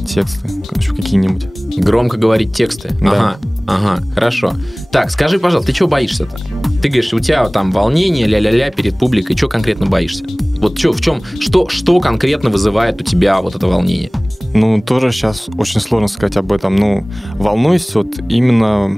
тексты, какие-нибудь. Громко говорить тексты. Да. Ага, ага, хорошо. Так, скажи, пожалуйста, ты чего боишься-то? Ты говоришь, у тебя там волнение, ля-ля-ля перед публикой, чего конкретно боишься? Вот чё, в чем, что, что конкретно вызывает у тебя вот это волнение? Ну, тоже сейчас очень сложно сказать об этом. Ну, волнуюсь вот именно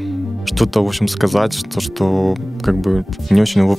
что-то, в общем, сказать, что, что как бы не очень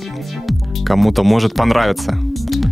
кому-то может понравиться.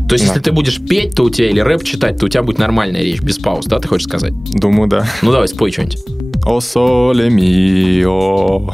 То есть, Да. если ты будешь петь, то у тебя или рэп читать, то у тебя будет нормальная речь, без пауз, да, ты хочешь сказать? Думаю, да. Ну давай, спой что-нибудь. О соле мио.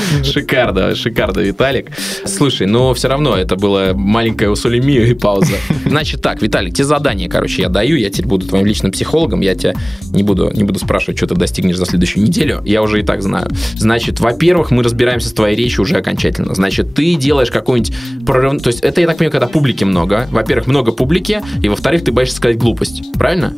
Шикарно, шикарно, Виталик. Слушай, но все равно это была маленькая усулемия и пауза. Значит так, Виталик, тебе задание, короче, я даю, я теперь буду твоим личным психологом, я тебя не буду, не буду спрашивать, что ты достигнешь за следующую неделю, я уже и так знаю. Значит, во-первых, мы разбираемся с твоей речью уже окончательно. Значит, ты делаешь какой-нибудь прорыв... То есть это, я так понимаю, когда публики много. Во-первых, много публики, и во-вторых, ты боишься сказать глупость. Правильно?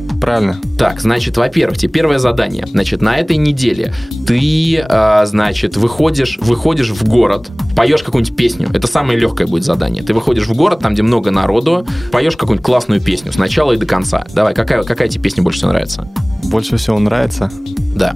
Правильно. Так, значит, во-первых, тебе первое задание. Значит, на этой неделе ты, а, значит, выходишь, выходишь в город, поешь какую-нибудь песню. Это самое легкое будет задание. Ты выходишь в город, там, где много народу, поешь какую-нибудь классную песню с начала и до конца. Давай, какая, какая тебе песня больше всего нравится? Больше всего нравится Да.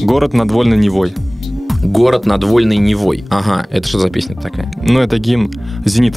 город над Вольной Невой. Город над Вольной Невой. Ага, это что за песня такая? Ну, это гимн «Зенит».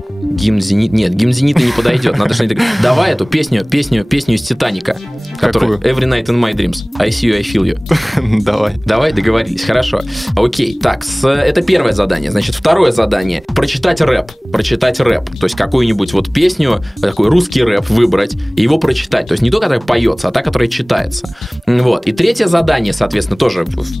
Гимн Зенит. Нет, гимн Зенита не подойдет. Надо что-нибудь... Давай эту песню, песню, песню из Титаника. Которую Какую? Every Night in My Dreams. I see you, I feel you. Давай. Давай, договорились, хорошо. Окей, так, с- это первое задание. Значит, второе задание. Прочитать рэп. Прочитать рэп. То есть какую-нибудь вот песню, такой русский рэп выбрать и его прочитать. То есть не то, которая поется, а та, которая читается. Вот. И третье задание, соответственно, тоже в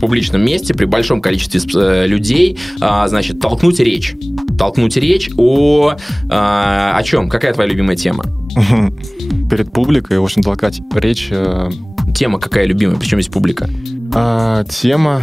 публичном месте, при большом количестве э, людей, а, значит, толкнуть речь. Толкнуть речь о... а, о чем? Какая твоя любимая тема? Перед публикой, в общем, толкать речь. э, Тема какая любимая? Причем есть публика? а, тема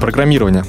программирования.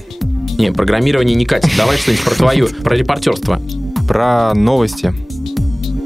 Не, программирование не катит. Давай что-нибудь про твою, про репортерство. Про новости.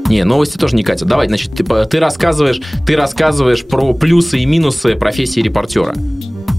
Не, новости тоже не катят. Давай, значит, ты, ты рассказываешь, ты рассказываешь про плюсы и минусы профессии репортера.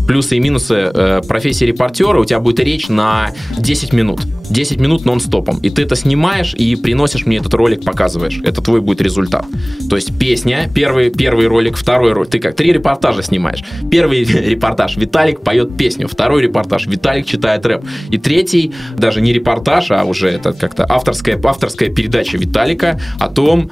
Плюсы и минусы э, профессии репортера, у тебя будет речь на 10 минут. 10 минут нон-стопом. И ты это снимаешь и приносишь мне этот ролик, показываешь. Это твой будет результат. То есть песня, первый, первый ролик, второй ролик. Ты как три репортажа снимаешь. Первый репортаж Виталик поет песню. Второй репортаж Виталик читает рэп. И третий, даже не репортаж, а уже это как-то авторская, авторская передача Виталика о том,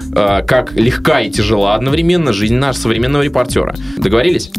э, как легка и тяжела одновременно жизнь нашего современного репортера. Договорились?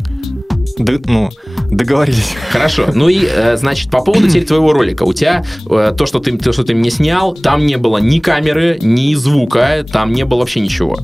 Д- ну, договорились. Хорошо. Ну и, э, значит, по поводу теперь твоего ролика. У тебя э, то, что ты, то, что ты мне снял, там не было ни камеры, ни звука, там не было вообще ничего.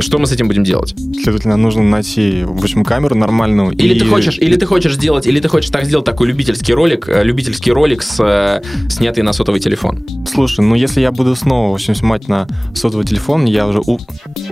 Что мы с этим будем делать? Следовательно, нужно найти, в общем, камеру нормальную. Или и- ты хочешь, или ты хочешь сделать, или ты хочешь так сделать такой любительский ролик, э, любительский ролик с снятый на сотовый телефон. Слушай, ну если я буду снова, в общем, снимать на сотовый телефон, я уже у-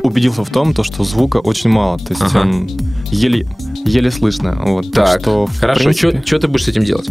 убедился в том, то, что звука очень мало. То есть Ага. он еле, еле слышно. Вот, Так, что, Хорошо. принципе, Что ты будешь с этим делать?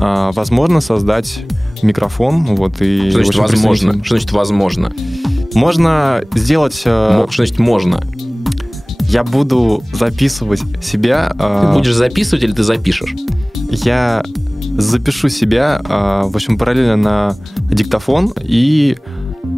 а, возможно создать микрофон. Вот, и, Что значит возможно? Что значит возможно? Можно сделать... э, Что значит можно? Я буду записывать себя. э, Ты будешь записывать или ты запишешь? Я запишу себя, э, в общем, параллельно на диктофон и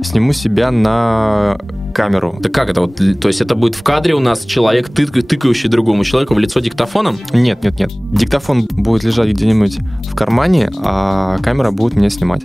сниму себя на камеру. Да как это вот? То есть это будет в кадре у нас человек, тык- тыкающий другому человеку в лицо диктофоном? Нет, нет, нет. Диктофон будет лежать где-нибудь в кармане, а камера будет меня снимать.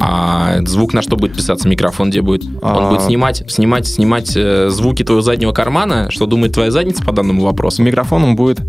А звук на что будет писаться? Микрофон где будет? Он А. будет снимать, снимать, снимать э, звуки твоего заднего кармана? Что думает твоя задница по данному вопросу? микрофоном будет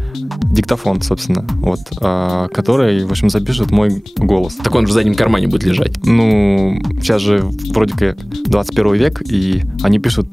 диктофон, собственно, вот, а, который, в общем, запишет мой голос. Так он в заднем кармане будет лежать. Ну, сейчас же вроде как 21 век, и они пишут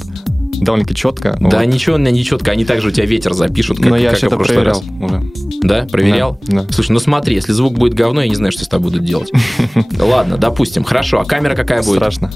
довольно-таки четко. Да вот. ничего, не четко, они также у тебя ветер запишут, как, Но я как это прошлый проверял раз. уже. Да, проверял? Да, да. Слушай, ну смотри, если звук будет говно, я не знаю, что с тобой будут делать. Ладно, допустим. Хорошо, а камера какая будет? Страшно.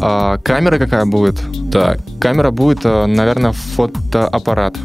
А, камера какая будет? Так, Камера будет, э, наверное, фотоаппарат.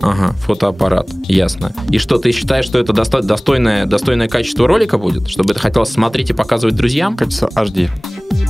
ага, фотоаппарат, ясно. И что, ты считаешь, что это достойное, достойное качество ролика будет? Чтобы это хотелось смотреть и показывать друзьям? Качество HD.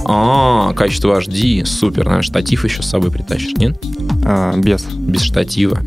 А, качество HD, супер. Наверное, штатив еще с собой притащишь, нет? А, без. Без штатива.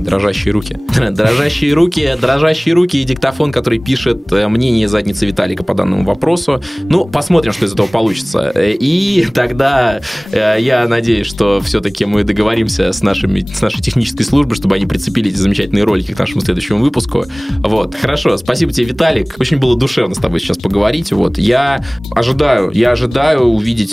Дрожащие руки. Дрожащие руки, дрожащие руки и диктофон, который пишет э, мнение задницы Виталика по данному вопросу. Ну, посмотрим, что из этого получится. Э, И тогда э, я надеюсь, что все-таки мы договоримся с, нашими, с нашей технической службой, чтобы они прицепили эти замечательные ролики к нашему следующему выпуску. Вот, хорошо. Спасибо тебе, Виталик. Очень было душевно с тобой сейчас поговорить. Вот, я ожидаю, я ожидаю увидеть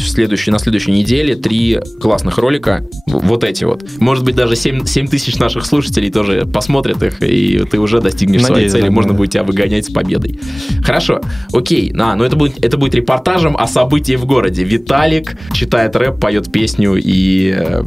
в следующей, на следующей неделе три классных ролика. Вот эти вот. Может быть, даже 7, 7 тысяч наших слушателей тоже посмотрят их, и ты уже достигнешь своей Надеюсь, цели. да, Можно да. будет тебя выгонять с победой. Хорошо. Окей. А, ну это будет, это будет репортажем о событии в городе. Виталик читает рэп, поет песню и э,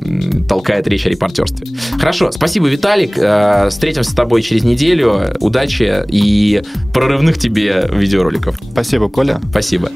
толкает речь о репортерстве. Хорошо. Спасибо, Виталик. Э, встретимся с тобой через неделю. Удачи и прорывных тебе видеороликов. Спасибо, Коля. Спасибо.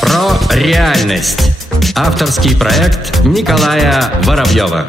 Про реальность. Авторский проект Николая Воробьева.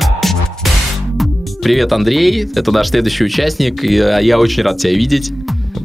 Привет, Андрей. Это наш следующий участник. э, Я очень рад тебя видеть.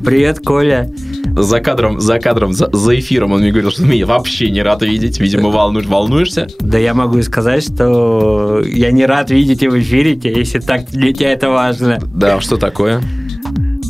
Привет, Коля. За кадром, за кадром, за, за эфиром он мне говорил, что меня вообще не рад видеть. Видимо, волнуешь, волнуешься. Да я могу сказать, что я не рад видеть и в эфире если так для тебя это важно. Да, что такое?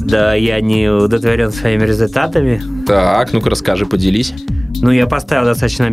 Да, я не удовлетворен своими результатами. Так, ну-ка расскажи, поделись. Ну, я поставил достаточно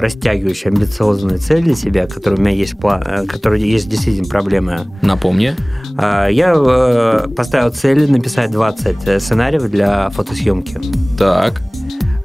растягивающую, амбициозную цель для себя, которая у меня есть план, э, которая есть действительно проблема. Напомни. А, Я э, поставил цель написать 20 сценариев для фотосъемки. Так.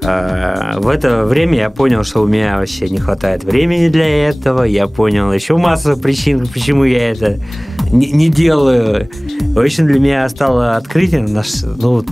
А, в это время я понял, что у меня вообще не хватает времени для этого. Я понял еще массу причин, почему я это не, не делаю. В общем, для меня стало открытием. Наш, ну, вот,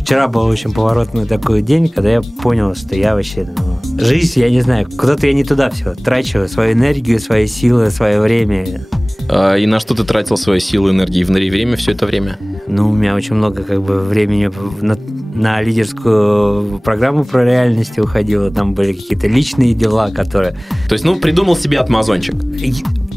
вчера был очень поворотный такой день, когда я понял, что я вообще... Ну, жизнь, я не знаю, куда-то я не туда все трачу. Свою энергию, свои силы, свое время. А, и на что ты тратил свои силы, энергии и время все это время? Ну, у меня очень много как бы времени на, на лидерскую программу про реальности уходило. Там были какие-то личные дела, которые... То есть, ну, придумал себе отмазончик.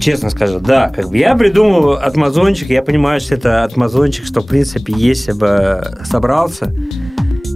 Честно скажу, да. Как бы я придумал отмазончик, я понимаю, что это отмазончик, что, в принципе, если бы собрался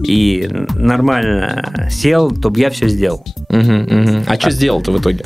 и нормально сел, то бы я все сделал. Угу, угу. А, а что сделал-то в итоге?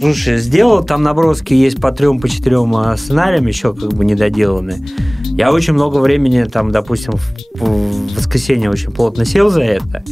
Слушай, сделал, там наброски есть по трем, по четырем а, сценариям, еще как бы недоделанные. Я очень много времени, там, допустим, в воскресенье очень плотно сел за это.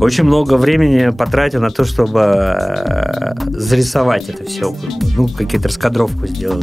Очень много времени потратил на то, чтобы э, зарисовать это все, ну, какие-то раскадровку сделал.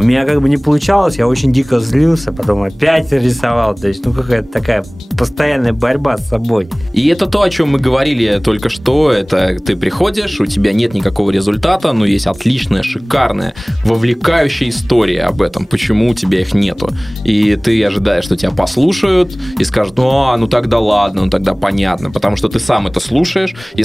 У меня как бы не получалось, я очень дико злился, потом опять рисовал. То есть, ну, какая-то такая постоянная борьба с собой. И это то, о чем мы говорили только что. Это ты приходишь, у тебя нет никакого результата, но есть отличная, шикарная, вовлекающая история об этом, почему у тебя их нету. И ты ожидаешь, что тебя послушают и скажут, ну, а, ну тогда ладно, ну тогда понятно, потому что ты сам это слушаешь и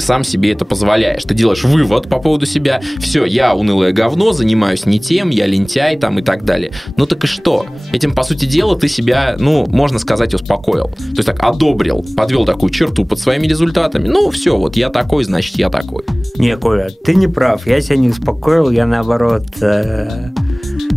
сам себе это позволяешь. Ты делаешь вывод по поводу себя, все, я унылое говно, занимаюсь не тем, я лентяй, там и так далее. Ну так и что? Этим, по сути дела, ты себя, ну, можно сказать, успокоил. То есть так одобрил, подвел такую черту под своими результатами. Ну, все, вот я такой, значит, я такой. Не, Коля, ты не прав. Я себя не успокоил, я наоборот э,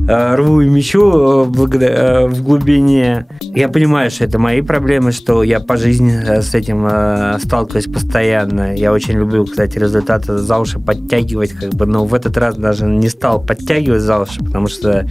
рву и мечу э, в глубине. Я понимаю, что это мои проблемы, что я по жизни с этим сталкиваюсь постоянно. Я очень люблю, кстати, результаты за уши подтягивать, как бы, но в этот раз даже не стал подтягивать за уши, потому что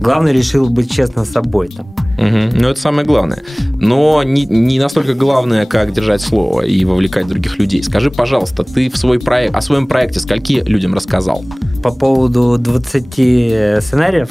главное решил быть честным с собой там. Угу. Ну, это самое главное. Но не, не настолько главное, как держать слово и вовлекать других людей. Скажи, пожалуйста, ты в свой проект, о своем проекте скольки людям рассказал? По поводу 20 сценариев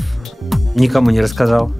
никому не рассказал.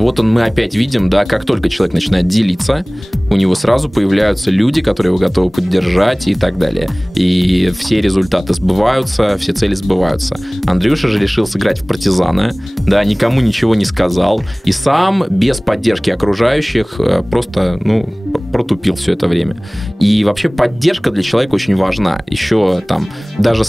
Вот он, мы опять видим, да, как только человек начинает делиться, у него сразу появляются люди, которые его готовы поддержать и так далее. И все результаты сбываются, все цели сбываются. Андрюша же решил сыграть в партизана, да, никому ничего не сказал, и сам без поддержки окружающих э, просто, ну, протупил все это время. И вообще поддержка для человека очень важна. Еще там, даже с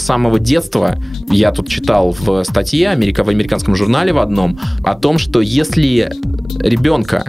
самого детства, я тут читал в статье в американском журнале в одном, о том, что если ребенка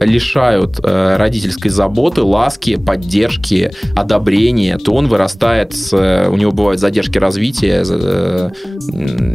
лишают э, родительской заботы, ласки, поддержки, одобрения, то он вырастает с... Э, у него бывают задержки развития, э,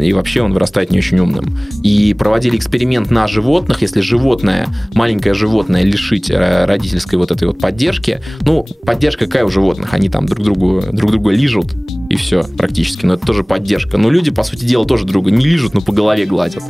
и вообще он вырастает не очень умным. И проводили эксперимент на животных, если животное, маленькое животное лишить э, родительской вот этой вот поддержки, ну, поддержка какая у животных? Они там друг другу, друг друга лижут, и все практически, но это тоже поддержка. Но люди, по сути дела, тоже друга не лижут, но по голове гладят.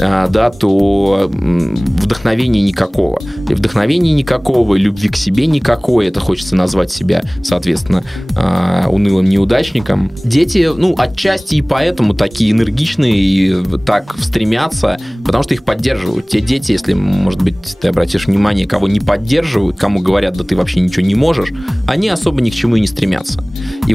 А, да, то вдохновения никакого. И вдохновения никакого, и любви к себе никакой, это хочется назвать себя, соответственно, а, унылым неудачником. Дети, ну, отчасти и поэтому такие энергичные и так стремятся, потому что их поддерживают. Те дети, если, может быть, ты обратишь внимание, кого не поддерживают, кому говорят, да ты вообще ничего не можешь, они особо ни к чему и не стремятся. И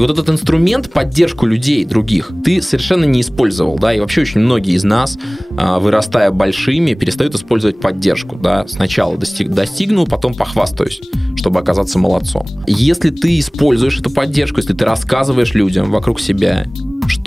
вот этот инструмент, поддержку людей других, ты совершенно не использовал, да, и вообще очень многие из нас, а, вырастая большими, перестают использовать поддержку, да, сначала достиг, достигну, потом похвастаюсь, чтобы оказаться молодцом. Если ты используешь эту поддержку, если ты рассказываешь людям вокруг себя,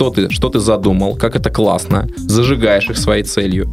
что ты, что ты задумал, как это классно, зажигаешь их своей целью,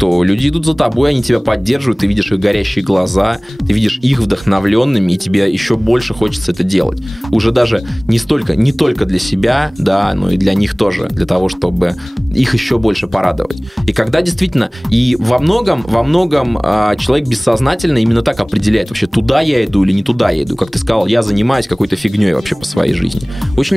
то люди идут за тобой, они тебя поддерживают, ты видишь их горящие глаза, ты видишь их вдохновленными, и тебе еще больше хочется это делать. Уже даже не столько, не только для себя, да, но и для них тоже, для того, чтобы их еще больше порадовать. И когда действительно, и во многом, во многом э, человек бессознательно именно так определяет вообще, туда я иду или не туда я иду. Как ты сказал, я занимаюсь какой-то фигней вообще по своей жизни. Очень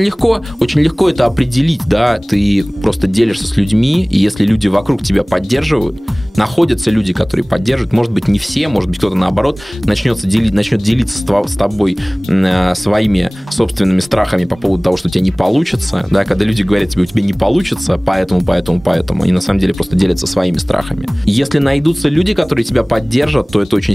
легко, очень легко это определить, да, ты просто делишься с людьми, и если люди вокруг тебя поддерживают, находятся люди, которые поддерживают. Может быть, не все, может быть, кто-то наоборот начнется делить, начнет делиться с тобой э, своими собственными страхами по поводу того, что у тебя не получится. Да, когда люди говорят тебе, у тебя не получится, поэтому, поэтому, поэтому, они на самом деле просто делятся своими страхами. Если найдутся люди, которые тебя поддержат, то это очень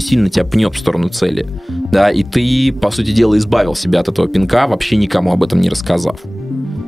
сильно тебя пнет в сторону цели. да, и ты, по сути дела, избавил себя от этого пинка, вообще никому об этом не рассказав.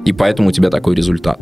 И поэтому у тебя такой результат.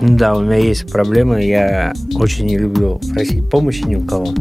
Да, у меня есть проблемы. Я очень не люблю просить помощи ни у кого.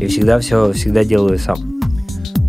И всегда все всегда делаю сам.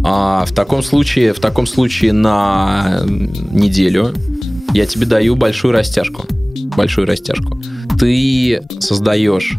А в таком случае, в таком случае на неделю я тебе даю большую растяжку. Большую растяжку. Ты создаешь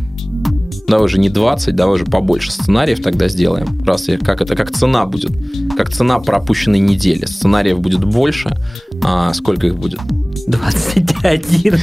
давай уже не 20, давай уже побольше сценариев тогда сделаем. Раз я, как это, как цена будет. Как цена пропущенной недели. Сценариев будет больше. А сколько их будет? 21.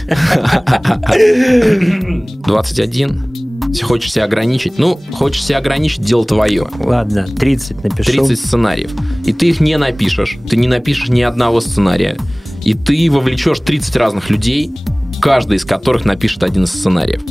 21? Если хочешь себя ограничить, ну, хочешь себя ограничить, дело твое. Ладно, 30 напишу. 30 сценариев. И ты их не напишешь. Ты не напишешь ни одного сценария. И ты вовлечешь 30 разных людей, каждый из которых напишет один из сценариев.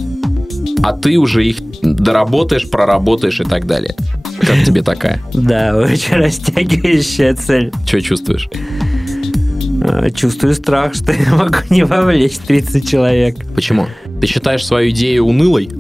А ты уже их доработаешь, проработаешь и так далее. Как тебе такая? Да, очень растягивающая цель. Что чувствуешь? А, чувствую страх, что я могу не вовлечь 30 человек. Почему? Ты считаешь свою идею унылой?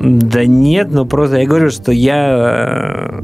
Да нет, но просто я говорю, что я... э,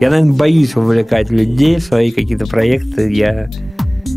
Я, наверное, боюсь вовлекать людей в свои какие-то проекты. Я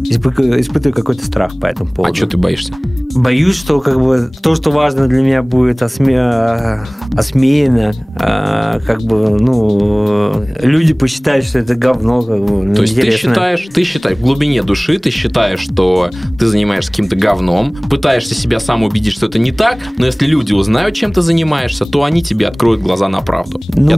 испытываю, испытываю какой-то страх по этому поводу. А что ты боишься? Боюсь, что как бы то, что важно для меня, будет осме... а, осмеяно, а, как бы, ну, люди посчитают, что это говно, как бы. ну, То есть ты интересно. считаешь, ты считаешь, в глубине души ты считаешь, что ты занимаешься каким-то говном, пытаешься себя сам убедить, что это не так, но если люди узнают, чем ты занимаешься, то они тебе откроют глаза на правду. Ну, Я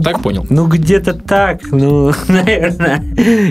так понял? Ну, где-то так, ну, наверное,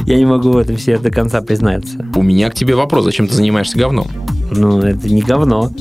я не могу в этом все до конца признаться. У меня к тебе вопрос, зачем ты занимаешься говном? Ну, это не говно.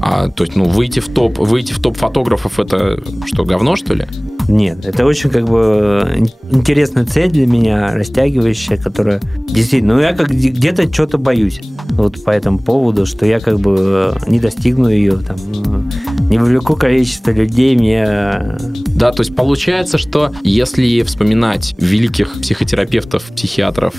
А, то есть, ну, выйти в топ, выйти в топ фотографов, это что, говно, что ли? Нет, это очень как бы ин- интересная цель для меня, растягивающая, которая действительно, ну я как где- где-то что-то боюсь вот по этому поводу, что я как бы не достигну ее, там, э, не вовлеку количество людей, мне э, Да, то есть получается, что если вспоминать великих психотерапевтов, психиатров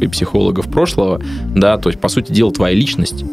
и психологов прошлого, да, то есть, по сути дела, твоя личность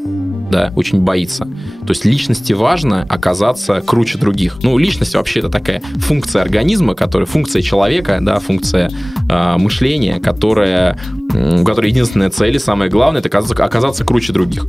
да, очень боится. То есть личности важно оказаться круче других. Ну, личность вообще это такая функция организма, которая функция человека, да, функция э, мышления, которая, у которой единственная цель и самое главное это оказаться, оказаться круче других.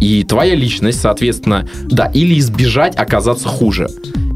И твоя личность, соответственно, да, или избежать оказаться хуже.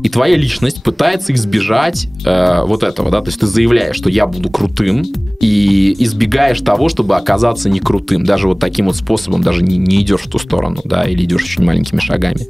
И твоя личность пытается избежать э, вот этого, да, то есть ты заявляешь, что я буду крутым, и избегаешь того, чтобы оказаться не крутым. Даже вот таким вот способом даже не, не идешь в ту сторону, да, или идешь очень маленькими шагами.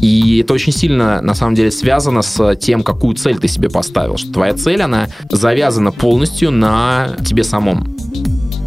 И это очень сильно, на самом деле, связано с тем, какую цель ты себе поставил. Что твоя цель, она завязана полностью на тебе самом.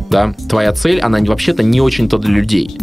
Да, твоя цель, она вообще-то не очень-то для людей.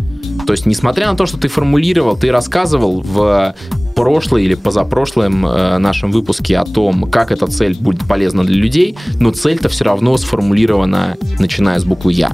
То есть, несмотря на то, что ты формулировал, ты рассказывал в прошлой или позапрошлом э, нашем выпуске о том, как эта цель будет полезна для людей, но цель-то все равно сформулирована, начиная с буквы «Я».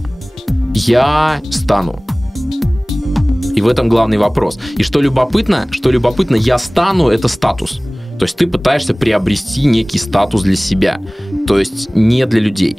Я стану. И в этом главный вопрос. И что любопытно, что любопытно, я стану это статус. То есть ты пытаешься приобрести некий статус для себя. То есть не для людей.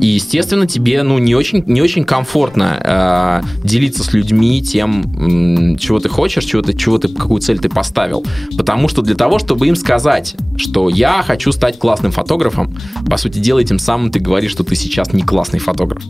И, естественно, тебе ну, не, очень, не очень комфортно э, делиться с людьми тем, чего ты хочешь, чего ты, чего ты, какую цель ты поставил. Потому что для того, чтобы им сказать, что я хочу стать классным фотографом, по сути дела, тем самым ты говоришь, что ты сейчас не классный фотограф.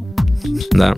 Да.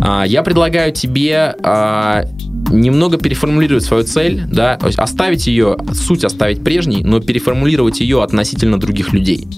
А, я предлагаю тебе а, немного переформулировать свою цель, да, оставить ее, суть оставить прежней, но переформулировать ее относительно других людей.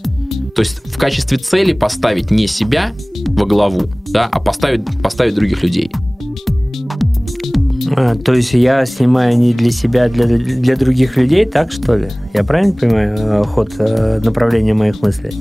То есть в качестве цели поставить не себя во главу, да, а поставить, поставить других людей. А, то есть я снимаю не для себя, а для, для других людей, так что ли? Я правильно понимаю э, ход э, направления моих мыслей?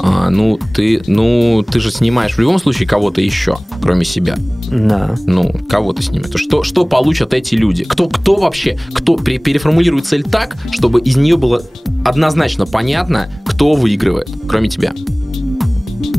А, ну, ты, ну, ты же снимаешь в любом случае кого-то еще, кроме себя. Да. Ну, кого ты снимаешь? То Что, что получат эти люди? Кто, кто вообще, кто пере- переформулирует цель так, чтобы из нее было однозначно понятно, кто выигрывает, кроме тебя?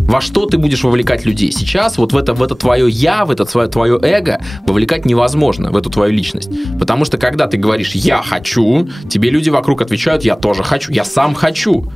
Во что ты будешь вовлекать людей? Сейчас вот в это, в это твое я, в это твое, твое эго вовлекать невозможно, в эту твою личность. Потому что когда ты говоришь «я хочу», тебе люди вокруг отвечают «я тоже хочу», «я сам хочу».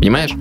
Понимаешь?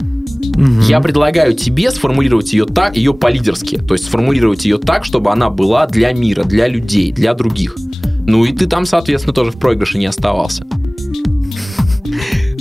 Я предлагаю тебе сформулировать ее так, ее по-лидерски. То есть сформулировать ее так, чтобы она была для мира, для людей, для других. Ну и ты там, соответственно, тоже в проигрыше не оставался.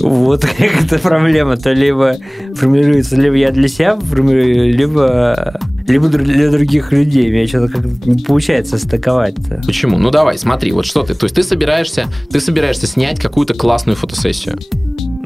Вот как эта проблема-то либо формируется, либо я для себя формирую, либо, либо для других людей. Меня что-то как не получается стыковать-то. Почему? Ну давай, смотри, вот что ты. То есть ты собираешься, ты собираешься снять какую-то классную фотосессию.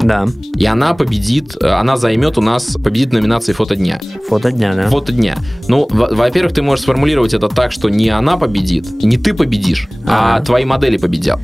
Да, И она победит, э, она займет у нас, победит в номинации фото дня. фото дня, да. Фото дня. Ну, во- во-первых, ты можешь сформулировать это так, что не она победит, не ты победишь, а Ага. твои модели победят.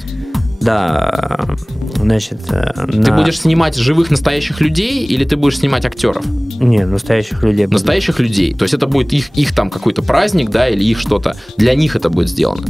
Да, значит... э, Ты на- будешь снимать живых настоящих людей или ты будешь снимать актеров? Не, настоящих людей. Настоящих людей. То есть это будет их, их там какой-то праздник, да, или их что-то. Для них это будет сделано.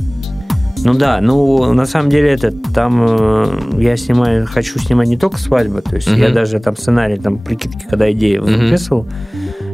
Ну да, ну на самом деле это там э, я снимаю, хочу снимать не только свадьбы, то есть Мгм. я даже там сценарий, там прикидки, когда идею Мгм. выписывал,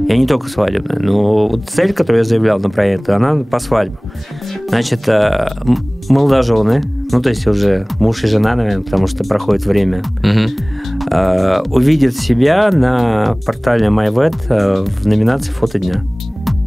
я не только свадебная, но вот цель, которую я заявлял на проект, она по свадьбам. Значит, э, молодожены, ну то есть уже муж и жена, наверное, потому что проходит время, э, увидят себя на портале MyVet в номинации «Фото дня».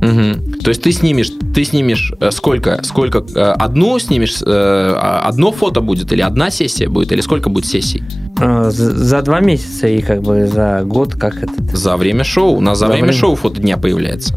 Мгм. То есть ты снимешь, ты снимешь э, сколько, сколько э, одну снимешь, э, а, одно фото будет или одна сессия будет, или сколько будет сессий Э, За два месяца и как бы за год, как это за время шоу? У нас за, За время, время. шоу фото дня появляется.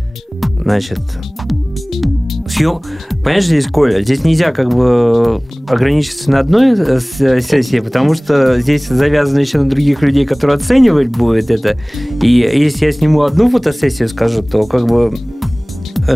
Значит, съем... Понимаешь, здесь, Коля, здесь нельзя как бы ограничиться на одной сессии, потому что здесь завязано еще на других людей, которые оценивать будет это. И если я сниму одну фотосессию, скажу, то как бы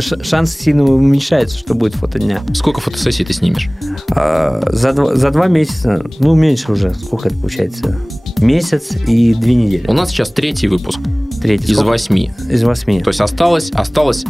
шанс сильно уменьшается, что будет фото дня. Сколько фотосессий ты снимешь? А, за, два, за два месяца, ну, меньше уже. Сколько это получается? Месяц и две недели. У нас сейчас третий выпуск Третий. из Сколько? восьми. Из восьми. То есть осталось, осталось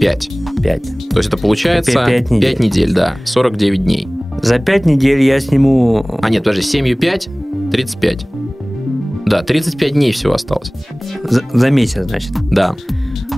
пять. Пять. То есть это получается Пять- пять недель. 5 недель, да, 49 дней. За пять недель я сниму... А нет, подожди, 7 5, 35. Да, 35 дней всего осталось. За, за месяц, значит. Да.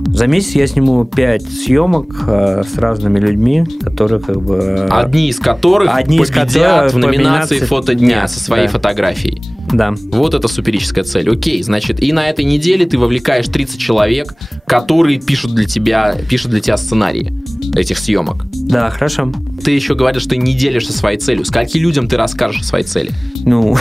За месяц я сниму 5 съемок э, с разными людьми, которые как бы... э, Одни из которых Одни из победят которых в номинации фото дня со своей да. фотографией. Да. Вот это суперическая цель. Окей, значит, и на этой неделе ты вовлекаешь 30 человек, которые пишут для тебя, пишут для тебя сценарии этих съемок. Да, хорошо. Ты еще говоришь, что ты не делишься своей целью. Скольки людям ты расскажешь о своей цели? Ну,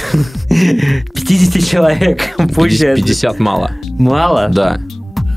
50 человек. Пусть 50, это 50 мало. мало. Да.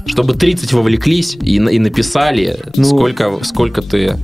Чтобы 30 вовлеклись и, и написали, Ну. сколько, сколько ты...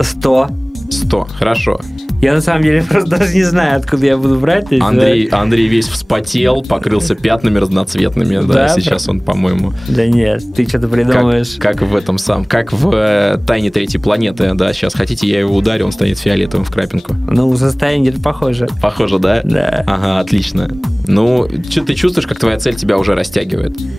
100. 100. Хорошо. Я на самом деле просто даже не знаю, откуда я буду брать. то есть, Андрей, Андрей весь вспотел, покрылся пятнами разноцветными. Да, Да, сейчас он, по-моему, Да нет, ты что-то как, придумаешь. как в этом сам, как в э, Тайне Третьей Планеты. Да, сейчас хотите, я его ударю, он станет фиолетовым в крапинку. Ну, состояние похоже. Похоже, да? Да. Ага, отлично. Ну, что ты чувствуешь, как твоя цель тебя уже растягивает?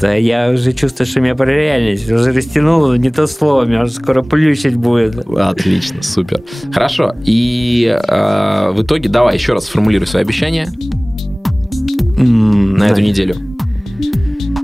Да, я уже чувствую, что меня про реальность уже растянуло, не то слово, меня уже скоро плющить будет. Отлично, супер. Хорошо. И э, в итоге давай еще раз сформулируй свои обещания М, на эту неделю.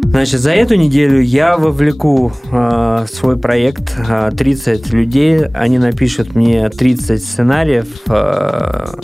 Значит, за эту неделю я вовлеку э, свой проект э, 30 людей. Они напишут мне 30 сценариев э,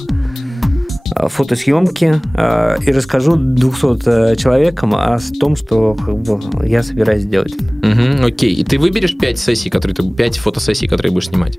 фотосъемки э, и расскажу 200 э, человекам о том, что как бы, я собираюсь сделать. Мгм, окей. И ты выберешь 5 сессий, которые ты 5 фотосессий, которые будешь снимать.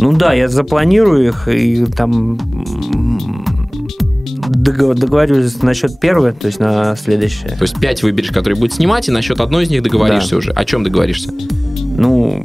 Ну да, я запланирую их и там договорюсь насчет первой, то есть на следующее. То есть 5 выберешь, которые будут снимать, и насчет одной из них договоришься Да. уже. О чем договоришься? Ну,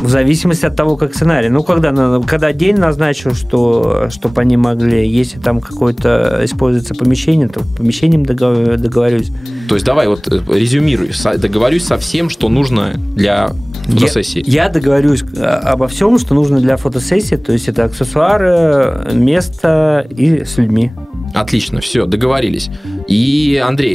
в зависимости от того, как сценарий. Ну, когда, когда день назначу, что, чтобы они могли, если там какое-то используется помещение, то помещением договор- договорюсь. То есть давай вот э, резюмируй. Договорюсь со всем, что нужно для фотосессии. Я, я договорюсь э, обо всем, что нужно для фотосессии, то есть это аксессуары, место и с людьми. Отлично, все, договорились. И, Андрей,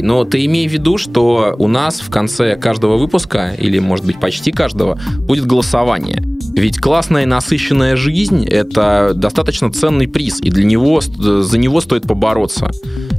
но ты имей в виду, что у нас в конце каждого выпуска, или, может быть, почти каждого, будет голосование. Ведь классная насыщенная жизнь – это достаточно ценный приз, и для него, за него стоит побороться.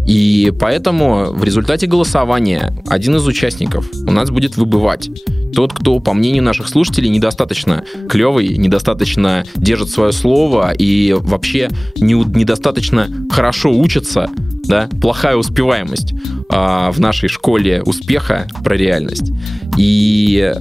И поэтому в результате голосования один из участников у нас будет выбывать. Тот, кто, по мнению наших слушателей, недостаточно клевый, недостаточно держит свое слово и вообще не, недостаточно хорошо учится, да, плохая успеваемость а, в нашей школе успеха про реальность. И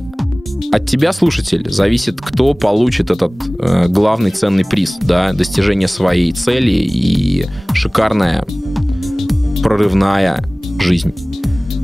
от тебя, слушатель, зависит, кто получит этот э, главный ценный приз, да, достижение своей цели и шикарная прорывная жизнь.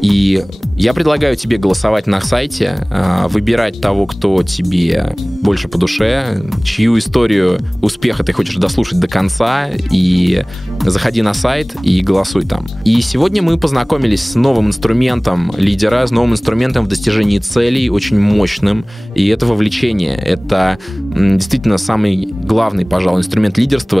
И я предлагаю тебе голосовать на сайте, а, выбирать того, кто тебе больше по душе, чью историю успеха ты хочешь дослушать до конца, и заходи на сайт и голосуй там. И сегодня мы познакомились с новым инструментом лидера, с новым инструментом в достижении целей, очень мощным, и это вовлечение. Это действительно самый главный, пожалуй, инструмент лидерства,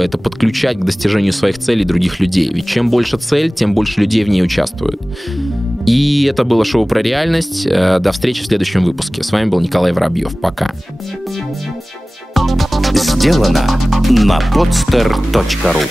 это подключать к достижению своих целей других людей. Ведь чем больше цель, тем больше людей в ней участвуют. И это было шоу про реальность. Э, до встречи в следующем выпуске. С вами был Николай Воробьев. Пока. Сделано на podster.ru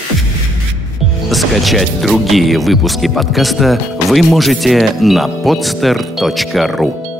Скачать другие выпуски подкаста вы можете на podster.ru